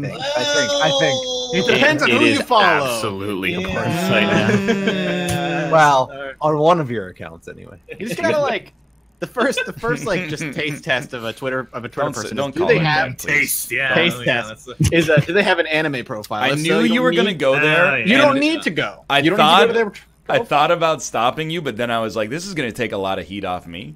think. I think. I think. It depends on It who is you follow. Absolutely a porn site now. Well, on one of your accounts anyway. You just gotta like the first, the first like just taste test of a Twitter of a Twitter Don't person. don't is, do call they it have that, taste. Yeah. Taste yeah, test. that's a- is a, do they have an anime profile? I If so, knew you don't were gonna go there. Uh, yeah. You don't need to go. I you don't thought- need to go to I thought about stopping you, but then I was like, this is gonna take a lot of heat off me.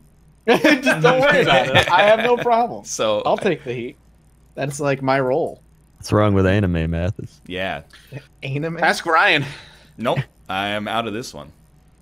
just don't worry about it. I have no problem. So I'll take the heat. That's like my role. What's wrong with anime, Mathas? yeah. Anime. Ask Ryan. Nope. I am out of this one.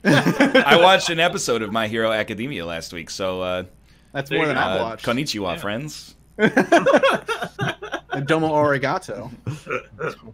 I watched an episode of My Hero Academia last week, so uh, That's more than go. I've uh, watched. konnichiwa, Yeah. friends. And Domo Arigato.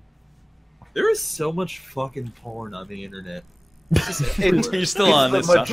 There is so much fucking porn on the internet. You're still on the this. huh?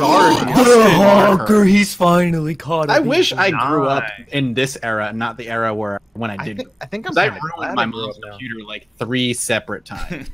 majority. he's finally caught I wish I grew up in this era, not the era where when I I did. think, I think I'm 'Cause I ruined my mom's computer like three separate times.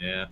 Yeah.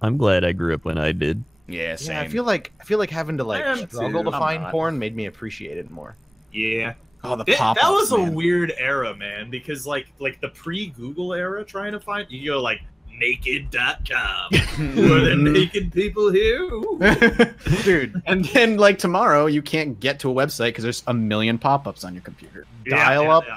I'm glad I grew up when I did. Yeah, same. Yeah, I feel like I feel like having to like struggle too. to I'm find not. porn made me appreciate it more. Yeah. Oh, the That, that was a weird era, man, because like like the pre-Google era trying to find you go like naked.com. Who are the naked people here? Dude. And then like tomorrow, you can't get to a website because there's a million pop-ups on your computer. Yeah, Dial yeah, up yeah, yeah.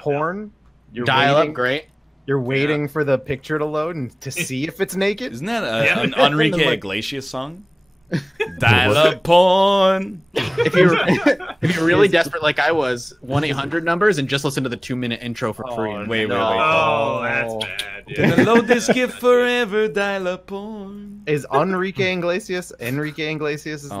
porn. You're Dial waiting, up, great. You're waiting for the picture to load and to see if it's naked. Isn't that a, Yeah. an Enrique Like- Iglesias song? Dial up porn. If you're if you're really desperate, like I was, one eight hundred numbers, and just listen to the two minute intro for oh, free. Wait, wait, wait. Oh, oh, that's bad. Gonna Yeah. load this gift forever. Dial up porn. Is Enrique Iglesias? Enrique Iglesias is Oh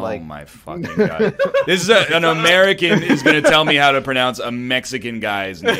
like Oh my fucking god! This is a, an American is gonna tell me how to pronounce a Mexican guy's name.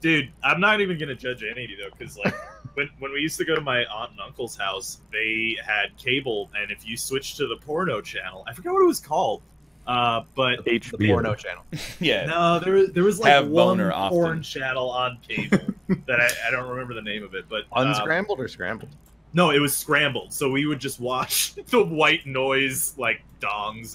Dude, I'm not even gonna judge any of you though, because like when when we used to go to my aunt and uncle's house, they had cable, and if you switched to the porno channel, I forgot what it was called, uh, but the HBO. porno channel. Yeah, no, there was there was like Have one porn often. channel on cable that I, I don't remember the name of it, but um, Unscrambled or scrambled? No, it was scrambled. So we would just watch the white noise like dongs.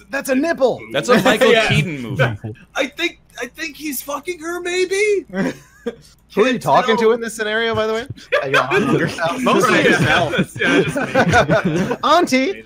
And, That's a nipple. boobs. that's a Michael Yeah. Keaton movie. I think I think he's fucking her, maybe. Who are you Can't talking to in this scenario, by the way? At your aunt and? Mostly yourself. yeah, just me. Auntie.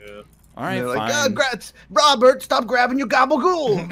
Yeah. All right, They're fine. like, "Ah, gra- Robert, stop grabbing your gabagool.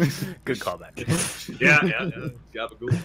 Good callback. yeah, yeah, yeah. Gabagool.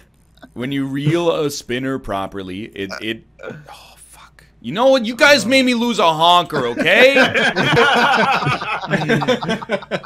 when you reel a spinner properly, it uh, it. Oh fuck! You know what? You guys made me lose a honker. Okay.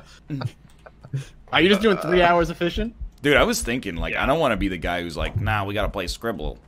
Are you just doing three hours of fishing? Dude, I was thinking, like, I don't want to be the guy who's like, nah, we got to play Scribble.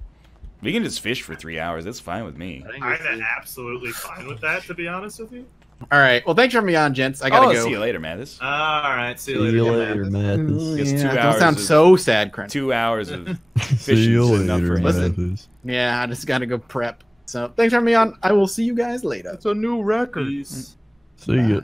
We can just fish for three hours. That's fine with me. I'm absolutely fine with that, to be honest with you. All right. Well, thanks for having me on, gents. I gotta oh, go. see you later, Mathas. All right, see See you later. you Yeah, later, man. Mathas. It's two Yeah, don't hours sound of- so sad, Crunch. Two hours of See you Fishing's enough later, for him. Mathas. Yeah, I just gotta go prep. So thanks for me on. I will see you guys later. It's a new record. Peace. See ya.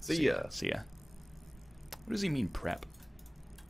See ya. See ya. What does he mean prep?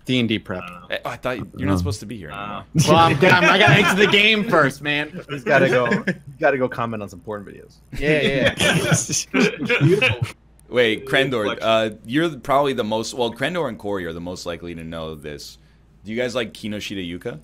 D and D prep. Uh, Eh, Oh, I thought you- you're No. not supposed to be here uh, anymore. Well, I'm, I'm, I gotta enter the game first, man. He's gotta go. He's gotta go comment on some porn videos. Yeah, yeah. beautiful. Wait, Krendor, uh, you're probably the most. Well, Krendor and Corey are the most likely to know this. Do you guys like Kinoshita Yuka?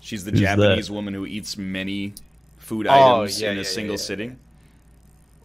She's the Who's Japanese that? woman who eats many food Oh, items yeah, in a yeah, single yeah, yeah, sitting.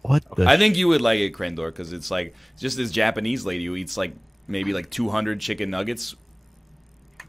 What the? I think you would like it, Krendor, because it's like just this Japanese lady who eats like maybe like 200 chicken nuggets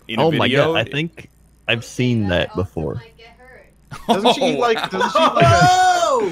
in a oh video. my god! I think I've seen that before. Doesn't she eat like? Doesn't she eat like? A,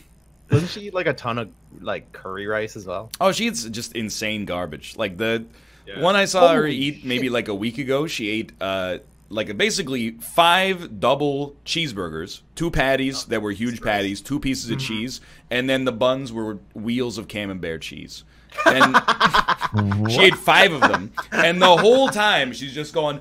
doesn't she eat like a ton of like curry rice as well? Oh, she eats just insane garbage. Like the Yeah. one I saw her Holy eat maybe like a week ago, she ate uh like basically five double cheeseburgers, two patties that were huge patties, two pieces of cheese, and then the buns were wheels of camembert cheese. And she ate five of them, and the whole time she's just going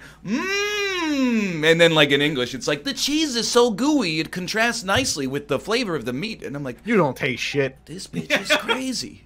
mmm, and then like in English, it's like the cheese is so gooey, it contrasts nicely with the flavor of the meat, and I'm like, You don't taste shit. this bitch is crazy.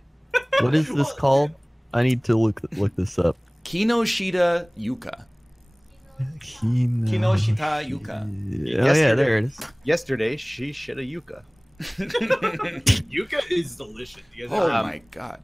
what is this called? I need to look look this up. Kinoshita Yuka. Kino- Kinoshita Yuka. Yeah, Oh yeah, there it is. Yesterday she shit a yuka. Yuka is delicious. Oh ever- my god.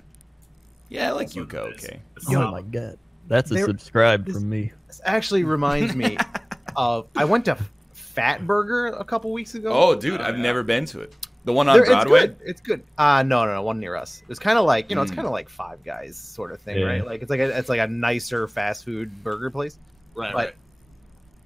Yeah, I like That's what Yuka, it is. okay. It's Oh solid. my god, that's a There- subscribe this- from me. This actually reminds me of I went to Fatburger a couple weeks ago. Oh, dude, Oh, I've yeah. never been to it. The one on There- it's Broadway? good. It's good. Uh no, no, no, one near us. It's kind of like you know, it's Mm. kind of like Five Guys sort of thing, Yeah. right? Like it's like a, it's like a nicer fast food burger place. Right, But- right.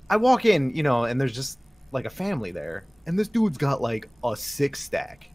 I walk in, you know, and there's just like a family there, and this dude's got like a six stack,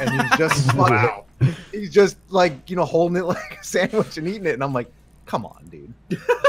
and he's just wow, he's just like you know holding it like a sandwich and eating it, and I'm like, come on, dude,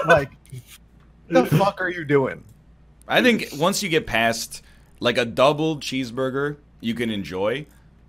like, the fuck are you doing? I think once you get past like a double cheeseburger, you can enjoy.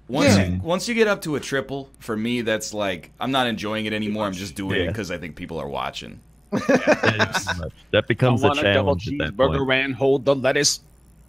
Once Yeah. you, once you get up to a triple, for me that's like I'm not enjoying it anymore. I'm just doing it because I think people are watching. That becomes I a want a double challenge at that cheeseburger point. and hold the lettuce.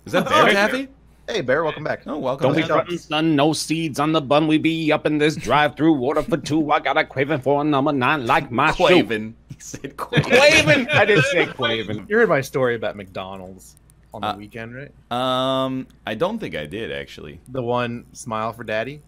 Is that Bear Right Taffy? Hey, Bear, welcome back. Oh, welcome. Don't be back. frontin', son. No seeds on the bun. We be up in this drive-through. Water for two. I got a craving for a number nine, like my shoe. Quaven. He said Quaven. Quaven. I didn't say Quaven. You heard my story about McDonald's on the Uh, weekend, right? Um, I don't think I did actually. The one Smile for Daddy.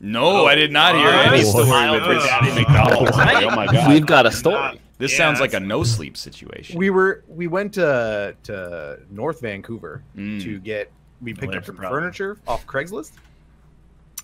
No, I did not hear Oh, any oh, story oh, with oh, this. oh, McDonald's. Oh my god. We've got a story. This Yeah, sounds like a no sleep situation. We were we went to to North Vancouver Mm. to get we picked Well, up some that's a problem. furniture off Craigslist,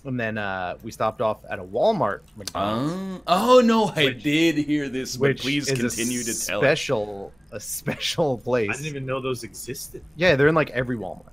and then uh, we stopped off at a Walmart McDonald's, Oh, oh no, I Which- did hear this, but which please is continue a to tell it. special a special place. I didn't even know those existed. Yeah, they're in like every Walmart.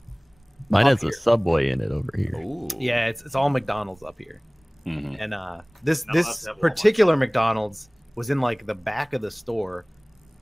Mine up has a subway in it over here. Ooh. Yeah, it's it's all McDonald's up here, Mhm. and uh, this Not allowed this to Walmart. particular McDonald's was in like the back of the store,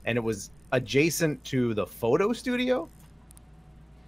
and it was adjacent to the photo studio,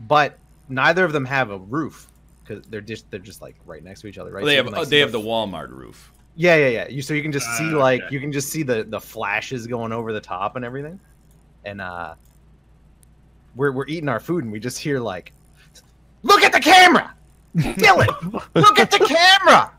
but neither of them have a roof because they're just they're just like right next to each other, right? Well, they So have can, like, oh, see they have the Walmart roof. Yeah, yeah, yeah. You so you can just see Ah, like okay. you can just see the the flashes going over the top and everything. And uh we're we're eating our food and we just hear like Look at the camera! Dylan! Look at the camera!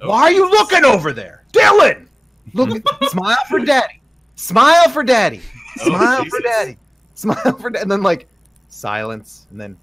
Why are you looking over there? Dylan! Look smile for daddy. Smile for daddy. Oh, Smile for daddy. Smile for daddy. And then like silence and then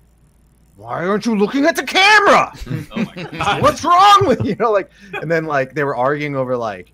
why aren't you looking at the camera? Oh my god. what's wrong with you? You know, like, and then like they were arguing over like,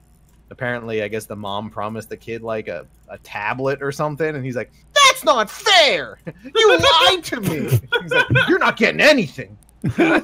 apparently, I guess the mom promised the kid like a, a tablet or something, and he's like, "That's not fair! You lied to me." He's like, "You're not getting anything." I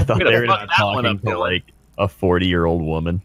thought they were fuck that one talking up, to like a forty-year-old woman.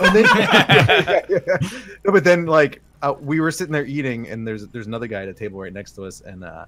And then, Yeah, yeah, yeah. No, but then like uh, we were sitting there eating, and there's there's another guy at a table right next to us, and uh,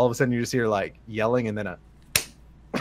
all of a sudden you just hear like yelling, and then a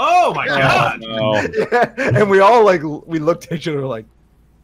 Oh my god. No. yeah, and we all like we looked at each other like,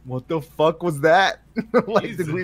what the fuck was that? like, did we?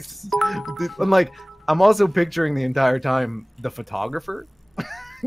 Did, I'm like, I'm also picturing the entire time the photographer,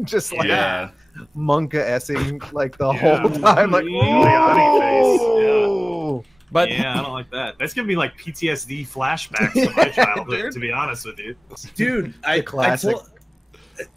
just like Yeah. monka essing like the Yeah. whole time, like, Giuliani face, oh, But yeah, I don't like that. That's gonna be like PTSD flashbacks to my childhood. to be honest with you, dude. I, I, classic. told,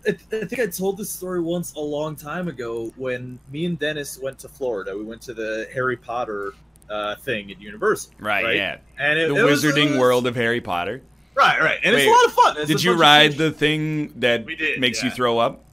I, I think I told this story once a long time ago when me and Dennis went to Florida. We went to the Harry Potter uh, thing at Universal. right, yeah, And it, the it Wizarding was- world of Harry Potter. right, right, and Wait, it's a lot of fun. It's Did you ride the thing that did, makes you throw up?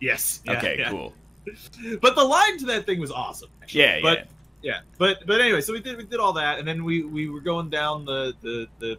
Yes. yeah, okay, yeah. cool. But the line to that thing was awesome. actually. Yeah, but, yeah. Yeah, but but anyway, so we did we did all that, and then we we were going down the the the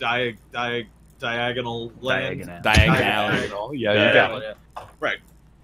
diag diag diagonal land. Diagonal. Diagonal. Yeah, Yeah, you got it. Right.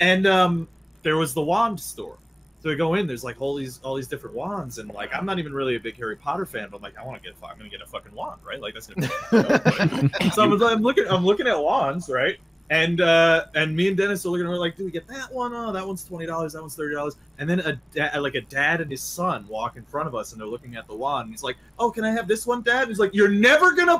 And um, there was the wand store. So we go in. There's like all these all these different wands, and like I'm not even really a big Harry Potter fan, but I'm like I want to get I'm gonna get a fucking wand, right? Like that's gonna. Be so I'm, I'm looking I'm looking at wands, right? And uh and me and Dennis are looking at her like, do we get that one? Oh, that one's twenty dollars. That one's thirty dollars. And then a da- like a dad and his son walk in front of us, and they're looking at the wand. And he's like, oh, can I have this one, Dad? And he's like, you're never gonna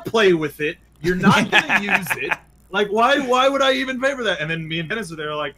play with it. You're not gonna use it. Like, why? Why would I even pay for that? And then me and Dennis are there, like,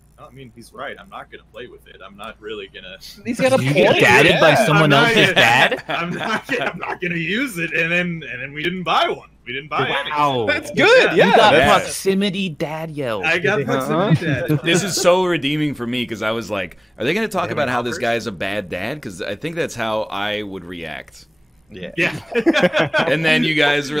I mean, he's right. I'm not gonna play with it. I'm not really gonna. He's got a You get dadded by someone I'm else's gonna- dad? I'm not. Gonna, I'm not gonna use it. And then, and then we didn't buy one. We didn't buy any. Wow. That's good. Yeah. Yeah. You got Yeah. proximity dad yells. I got proximity uh-huh? dad. this is so redeeming for me because I was like, are they going to talk about how this offers? guy's a bad dad? Because I think that's how I would react. Yeah. Yeah. And then you guys were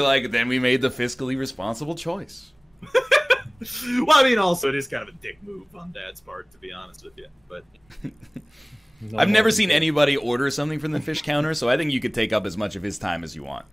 like, then we made the fiscally responsible choice. well, I mean, also it is kind of a dick move on Dad's part, to be honest with you. But I've never seen anybody order something from the fish counter, so I think you could take up as much of his time as you want.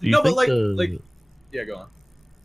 You no, but like, the, like, yeah, go on.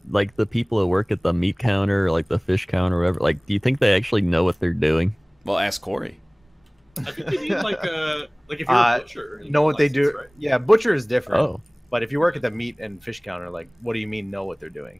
like the people that work at the meat counter, or like the fish counter, or whatever, like, do you think they actually know what they're doing? Well, ask Corey. I think you need like a like if you're Uh, a butcher, you Know need what they do? Right? Yeah, butcher is different. Oh, But if you work at the meat and fish counter, like, what do you mean know what they're doing?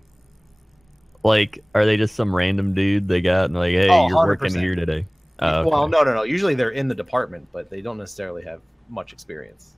like, are they just some random dude they got and like, hey, Oh, you're working 100%. here today? Oh, okay. Well, no, no, no. Usually they're in the department, but they don't necessarily have much experience.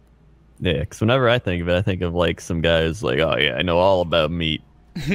Yeah, because whenever I think of it, I think of like some guys like, oh yeah, I know all about meat.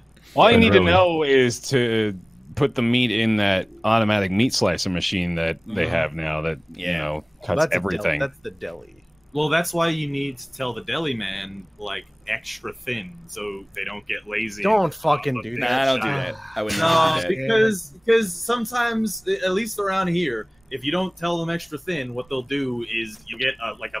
All you But need to know is to put the meat in that automatic meat slicer machine that they Mhm. have now that you Yeah. know Well, cuts that's a deli- everything. that's the deli. well, that's why you need to tell the deli man like extra thin, so they don't get lazy. Don't fucking do Nah, that. I don't do that. I would No, not do that. because because sometimes, at least around here, if you don't tell them extra thin, what they'll do is you get a, like a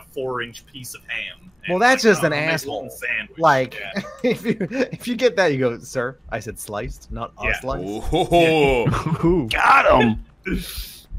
four-inch piece of ham. Well, that's like, just oh, an make a little asshole. Sandwich. Like, Yeah. if you if you get that, you go, sir. I said sliced, not a Yeah. slice. Oh, Got him.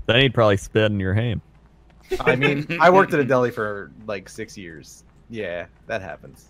Then he'd probably spit in your ham. I mean, I worked at a deli for like six years. Yeah, that happens.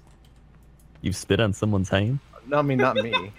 You've spit on someone's ham? No, I mean not me.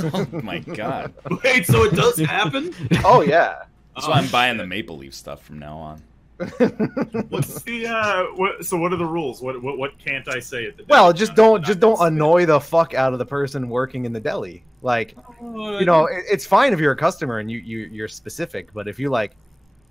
oh my god. Wait, so it does happen? Oh yeah. That's why I'm buying the Maple Leaf stuff from now on. What's the uh? What, so what are the rules? What what what can't I say at the? Well, deli? just I'm don't just don't say- annoy the fuck out of the person working in the deli. Like, Oh, you know, it, it's fine if you're a customer and you, you you're specific, but if you like,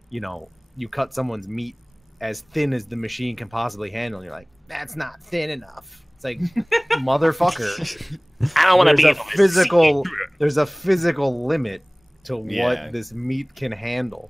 you know, you cut someone's meat as thin as the machine can possibly handle, and you're like, that's not thin enough. It's like, motherfucker. I don't want to be a physical. There's a physical limit to Yeah. what this meat can handle.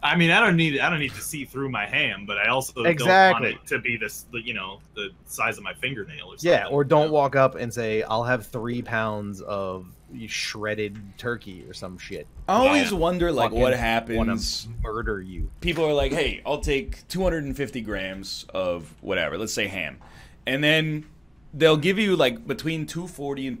I mean, I don't need I don't need to see through my ham, but I also Exactly. don't want it to be this, the, you know, the size of my fingernail or something. Yeah, or don't you know? walk up and say, "I'll have three pounds of shredded turkey" or some shit. I always Yeah. wonder, like, Fucking what wanna happens. murder you. People are like, "Hey, I'll take 250 grams of whatever. Let's say ham," and then they'll give you like between 240 and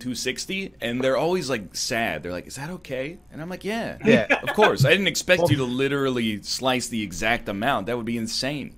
260, and they're always like sad. They're like, "Is that okay?" And I'm like, "Yeah, Yeah. of course. I didn't expect you to literally slice the exact amount. That would be insane."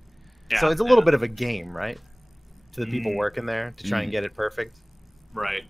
Yeah, so it's a little bit of a game, right? To the people Mm. working there to try Mm. and get it perfect. right.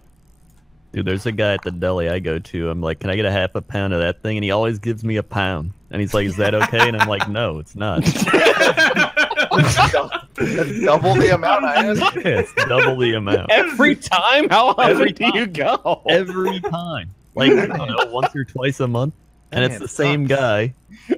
Dude, there's a guy at the deli I go to. I'm like, can I get a half a pound of that thing? And he always gives me a pound. And he's like, is that okay? And I'm like, no, it's not. That's double the amount I asked. Yeah, it's double the amount. Every time? How Every often do you go? Every time. Like, I don't know, once or twice a month. And it's Man, the same sucks. guy.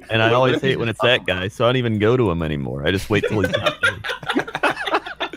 And I always hate when it's that guy. So I don't even go to him anymore. I just wait till he's not there.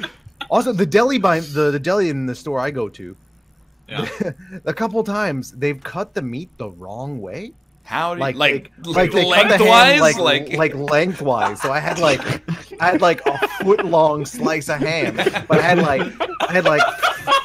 Also, the deli by the, the deli in the store I go to, Yeah. a couple times they've cut the meat the wrong way. How do you, like like like, they cut the ham lengthwise? like, like lengthwise. So I had like I had like a foot long slice of ham, but I had like I had like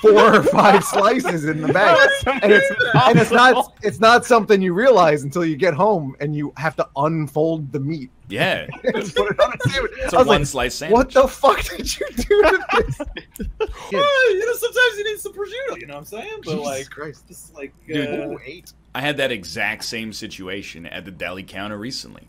four or five slices in the bag, and it's and it's not it's not something you realize until you get home and you have to unfold the meat. yeah, and put it on a sandwich. it's I a was one like, slice sandwich. what the fuck did you do to this? Well, you know, sometimes you need some prosciutto. You know what I'm saying? But Jesus like, Christ. just like, Dude. uh, Ooh, eight. I had that exact same situation at the deli counter recently.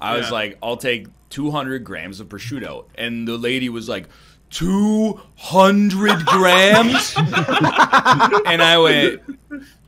I was Yeah. like, I'll take 200 grams of prosciutto. And the lady was like, 200 grams? and I went,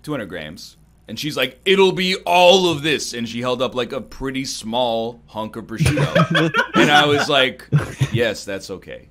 200 grams. And she's like, it'll be all of this. And she held up like a pretty small hunk of prosciutto. and I was like, yes, that's okay.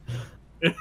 and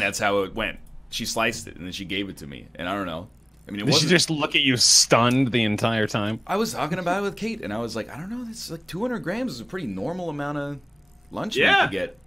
that's how it went. She sliced it and then she gave it to me. And I don't know. I mean, it Did she wasn't just look at you stunned the entire time? I was talking about it with Kate, and I was like, I don't know, it's like 200 grams is a pretty normal amount of lunch meat Yeah. to get.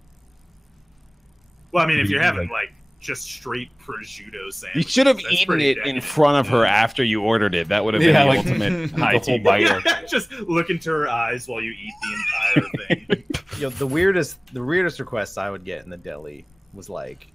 well, I mean, if you're having like just straight prosciutto sandwich, You should have eaten pretty it in front of her after you ordered it. That would have been Yeah, the like- ultimate high whole tea bite. bite. just look into her eyes while you eat the entire thing. you know, the weirdest the weirdest requests I would get in the deli was like,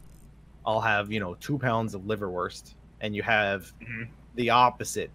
I'll have you know two pounds of liverwurst, and you have Mhm. the opposite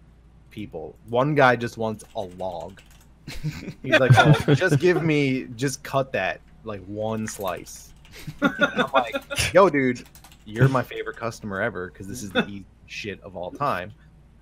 people. One guy just wants a log. He's like, oh, just give me, just cut that like one slice. And I'm like, yo, dude, you're my favorite customer ever because this is the easy shit of all time.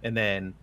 And then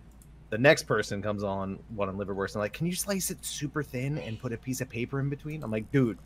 the next person comes on one on liverwurst and like, can you slice it super thin and put a piece of paper in between? I'm like, dude,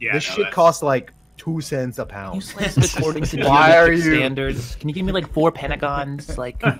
Yeah, this no, shit that's- costs like two cents a You pound. slice it according to Why are you- standards. Can you give me like four pentagons? Like,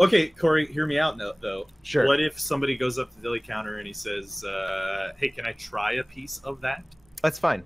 Okay, Corey, hear me out no, though. Sure. What if somebody goes up to the deli counter and he says, uh, "Hey, can I try a piece of that?" That's fine.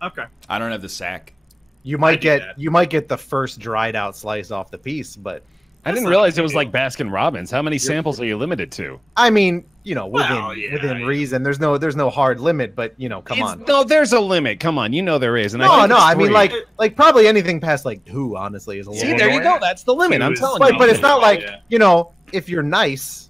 Okay. I don't have the sack. You might get that. you might get the first dried out slice off the piece, but I didn't realize it was big like Baskin Robbins. How many samples are you limited to? I mean, you know, within Well, yeah, within yeah. reason. There's no there's no hard limit, but you know, come It's- on. No, there's a limit. Come on, you know there is. And I No, think no, I mean like like probably anything past like two, honestly, is a little See, there you go. That's the limit. Two I'm telling But you. but it's not like Yeah. you know, if you're nice,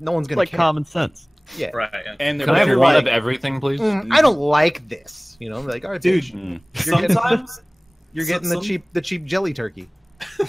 no one's gonna like care. common sense. yeah. Right. And they're can I have better one meat. of everything, please? Mm, I don't like this. You know, like all right, Dude, bitch, Mm. you're getting, you're some- the cheap the cheap jelly turkey.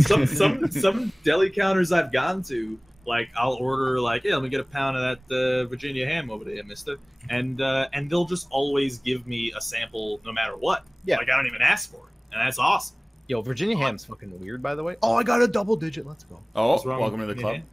some some some deli counters I've gone to, like I'll order like, yeah, let me get a pound of that uh, Virginia ham over there, Mister, and uh, and they'll just always give me a sample no matter what. Yeah. like I don't even ask for it, and that's awesome. Yo, Virginia ham's fucking weird, by the way. Oh, I got a double digit. Let's go. Oh, welcome to the Virginia club.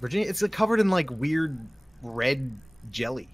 Virginia, it's like covered in like weird red jelly.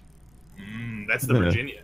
Mm, that's the Virginia.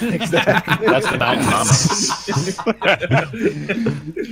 exactly. That's the mountain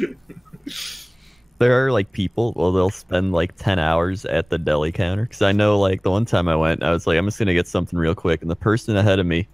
mama. There are like people, well, they'll spend like 10 hours at the deli counter. Because I know, like, the one time I went, I was like, I'm just going to get something real quick. And the person ahead of me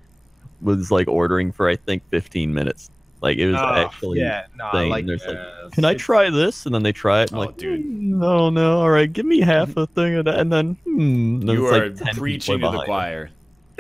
was like ordering for, I think, 15 minutes. Like, it was Oh, actually. yeah, no, thing. like There's like, can I try this? And then they try it. And Oh, like, dude. "Mm, no, no. All right, give me half a thing of that. And then, hmm. and You are like 10 preaching to the choir.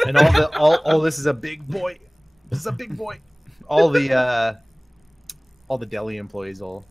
and all the all, all this is a big boy. This is a big boy. All the uh all the deli employees will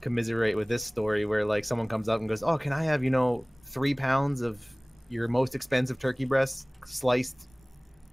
commiserate with this story where like someone comes up and goes, "Oh, can I have you know three pounds of your most expensive turkey breast sliced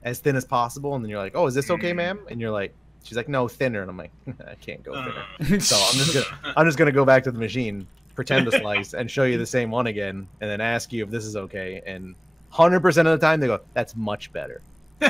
as thin as possible?" And then you're like, "Oh, is this okay, Mm. ma'am?" And you're like, "She's like, no, thinner." And I'm like, "I can't go thinner." Uh, So I'm just gonna I'm just gonna go back to the machine, pretend to slice, and show you the same one again, and then ask you if this is okay. And hundred percent of the time they go, "That's much better."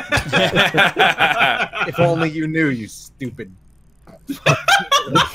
If only you knew, you stupid.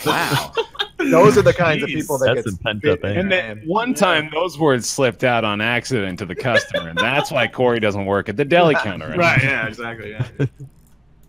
Wow. Those are the kinds of people that That's get some pent up anger. And then one time those words slipped out on accident to the customer, and that's why Corey doesn't work at the deli counter. right. Yeah. Exactly. Yeah.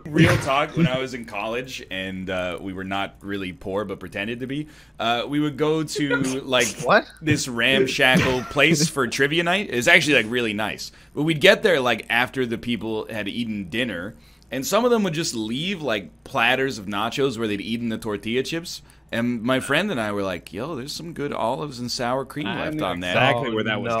Real talk, when I was in college and uh, we were not really poor but pretended to be, uh, we would go to like What? this ramshackle place for trivia night. It's actually like really nice. But we'd get there like after the people had eaten dinner, and some of them would just leave like platters of nachos where they'd eaten the tortilla chips. And my friend and I were like, "Yo, there's some good olives and sour cream I left knew on that." exactly Oh, where that was no.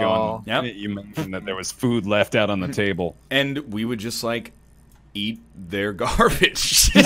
going. Yep. You mentioned that there was food left out on the table. and we would just like eat their garbage.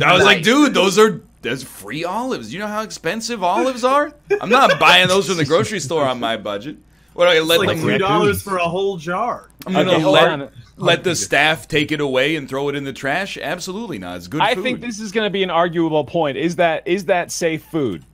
I was like, dude, those are there's free olives. You know how expensive olives are? I'm not buying those from the grocery store on my budget. What do I let It's like them? two dollars for a whole jar. I'm gonna Okay, hold let, on. Let the staff take it away and throw it in the trash? Absolutely not. It's good I food. think this is going to be an arguable point. Is that is that safe food?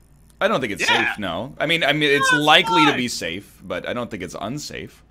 I don't think it's Yeah. safe. No, I mean, I mean, it's No, it's likely to be safe, but I don't think it's unsafe.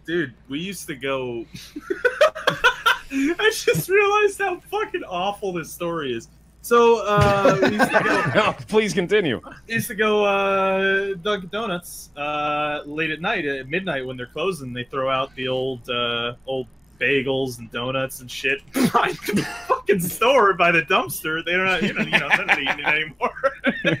Dude, we used to go. I just realized how fucking awful this story is. So, uh, we used to go. Please continue. used to go uh, Dunkin' Donuts uh, late at night, at midnight when they're closing. They throw out the old uh, old bagels and donuts and shit by the fucking store by the dumpster. They don't, you know, you know they're not eating it anymore.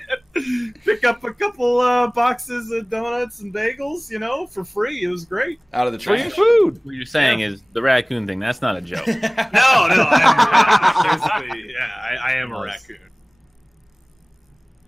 Pick up a couple uh, boxes of donuts and bagels, you know, for free. It was great. Out of the Free trash. food. What you're saying is the raccoon thing. That's not a joke. No, no, I am, basically, yeah, I, I am a raccoon.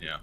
Yeah.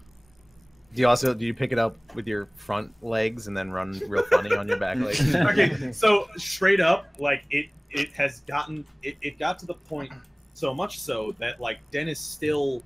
Do you also do you pick it up with your front legs and then run real funny on your back legs? okay, so straight up, like it, it has gotten, it, it got to the point so much so that like Dennis still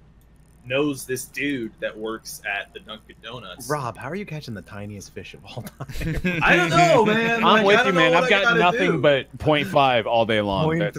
knows this dude that works at the Dunkin' Donuts. Rob, how are you catching the tiniest fish of all time? I don't know, man. I'm Like, with you, man. I've got nothing do. but 0.5 all day long. Point That's-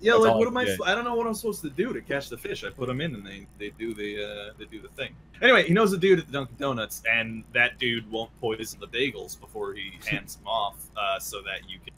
Yeah, That's like what I am I? get. I don't know what I'm supposed to do to catch the fish. I put them in, and they they do the uh, they do the thing. Anyway, he knows a dude at the Dunkin' Donuts, and that dude won't poison the bagels before he hands them off, uh, so that you can.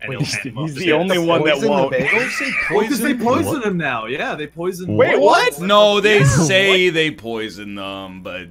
And Wait, he's- hand he's the only one that Poison the won't. bagels? Because they poison him now. Yeah, they poison. Wait, what? No, they Yeah. say they poison them, but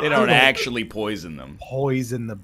they don't Wow. actually poison them. Poison the.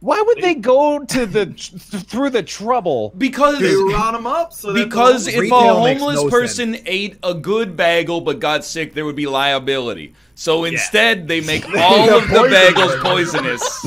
Why would they go to the through the trouble? Because They rot them up. So that because if a homeless no person ate a good bagel but got sick, there would be liability. So instead, they make all of the bagels poisonous.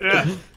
yeah,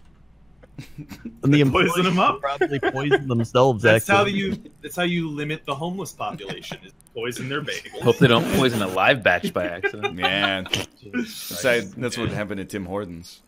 And the poison them up. probably poison themselves. that's how you that's how you limit the homeless population. Is poison their bagels. Hope they don't poison a live batch by accident. Yeah, Besides, that's what happened to Tim Hortons.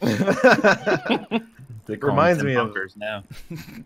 They Reminds me of- Bunkers now.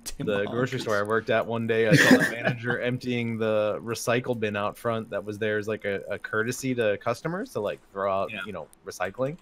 Tim the Hortons. grocery store I worked at one day, I saw the manager emptying the recycle bin out front that was there as like a, a courtesy to customers to like throw out, Yeah. you know, recycling.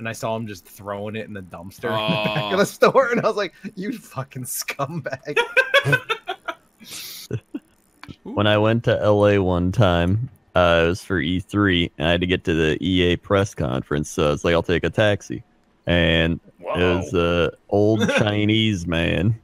And I saw him just throwing it in the dumpster in the back of the store, and I was like, "You fucking scumbag!" when I went to LA one time, uh, it was for E3, and I had to get to the EA press conference. So I was like, I'll take a taxi, and it was a old Chinese man,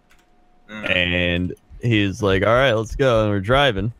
Mm. and he's like, "All right, let's go." And we're driving,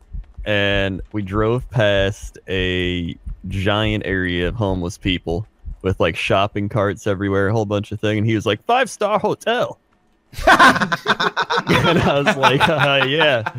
and we drove past a giant area of homeless people with like shopping carts everywhere, a whole bunch of things. And he was like, five star hotel. and I was like, uh, yeah.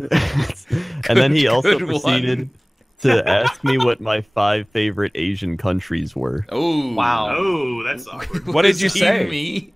and then he also Good one. proceeded to ask me what my five favorite Asian countries were. Oh Wow. Oh, that's awkward. What did you Is he say? Me?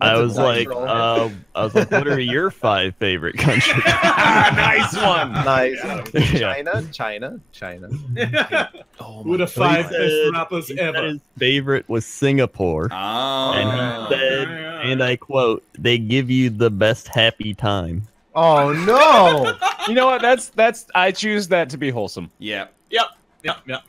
I was like, uh, I was like, what are your five favorite countries? nice one. nice. Yeah. China, China, China. Oh Who the five said- best rappers ever? his favorite was Singapore. Oh. And he said, and I quote, they give you the best happy time. Oh no! You know what? That's that's. I choose that to be wholesome. yeah. Yep. Yep. Yep.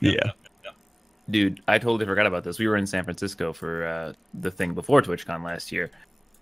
Yeah. Dude, I totally forgot about this. We were in San Francisco for uh, the thing before TwitchCon last year,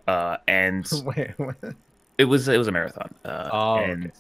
uh, and Wait, what? it was it was a marathon. Uh, Oh, and okay.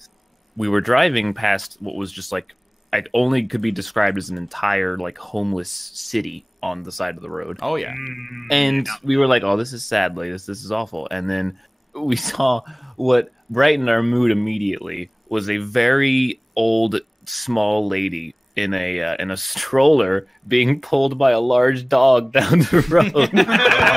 we were driving past what was just like I only could be described as an entire like homeless city on the side of the road. Oh yeah. Mm, and yeah. we were like, "Oh, this is sad. Like this, this is awful." And then we saw what brightened our mood immediately was a very old, small lady in a uh, in a stroller being pulled by a large dog down the road.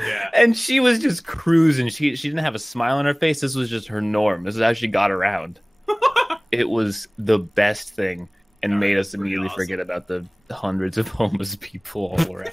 yeah. and she was just cruising. She she didn't have a smile on her face. This was just her norm. This is how she got around. it was the best thing and made us immediately awesome. forget about the hundreds of homeless people all around.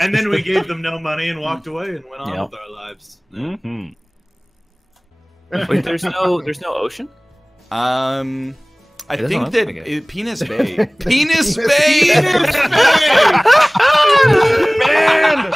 and then we gave them no money and walked away and went on Yep. with our lives. Mm-hmm. Wait, there's no there's no ocean? Um, I it think that it, Penis Bay. Penis, penis Bay! Penis Bay!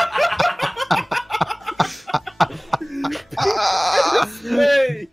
Penis Bay!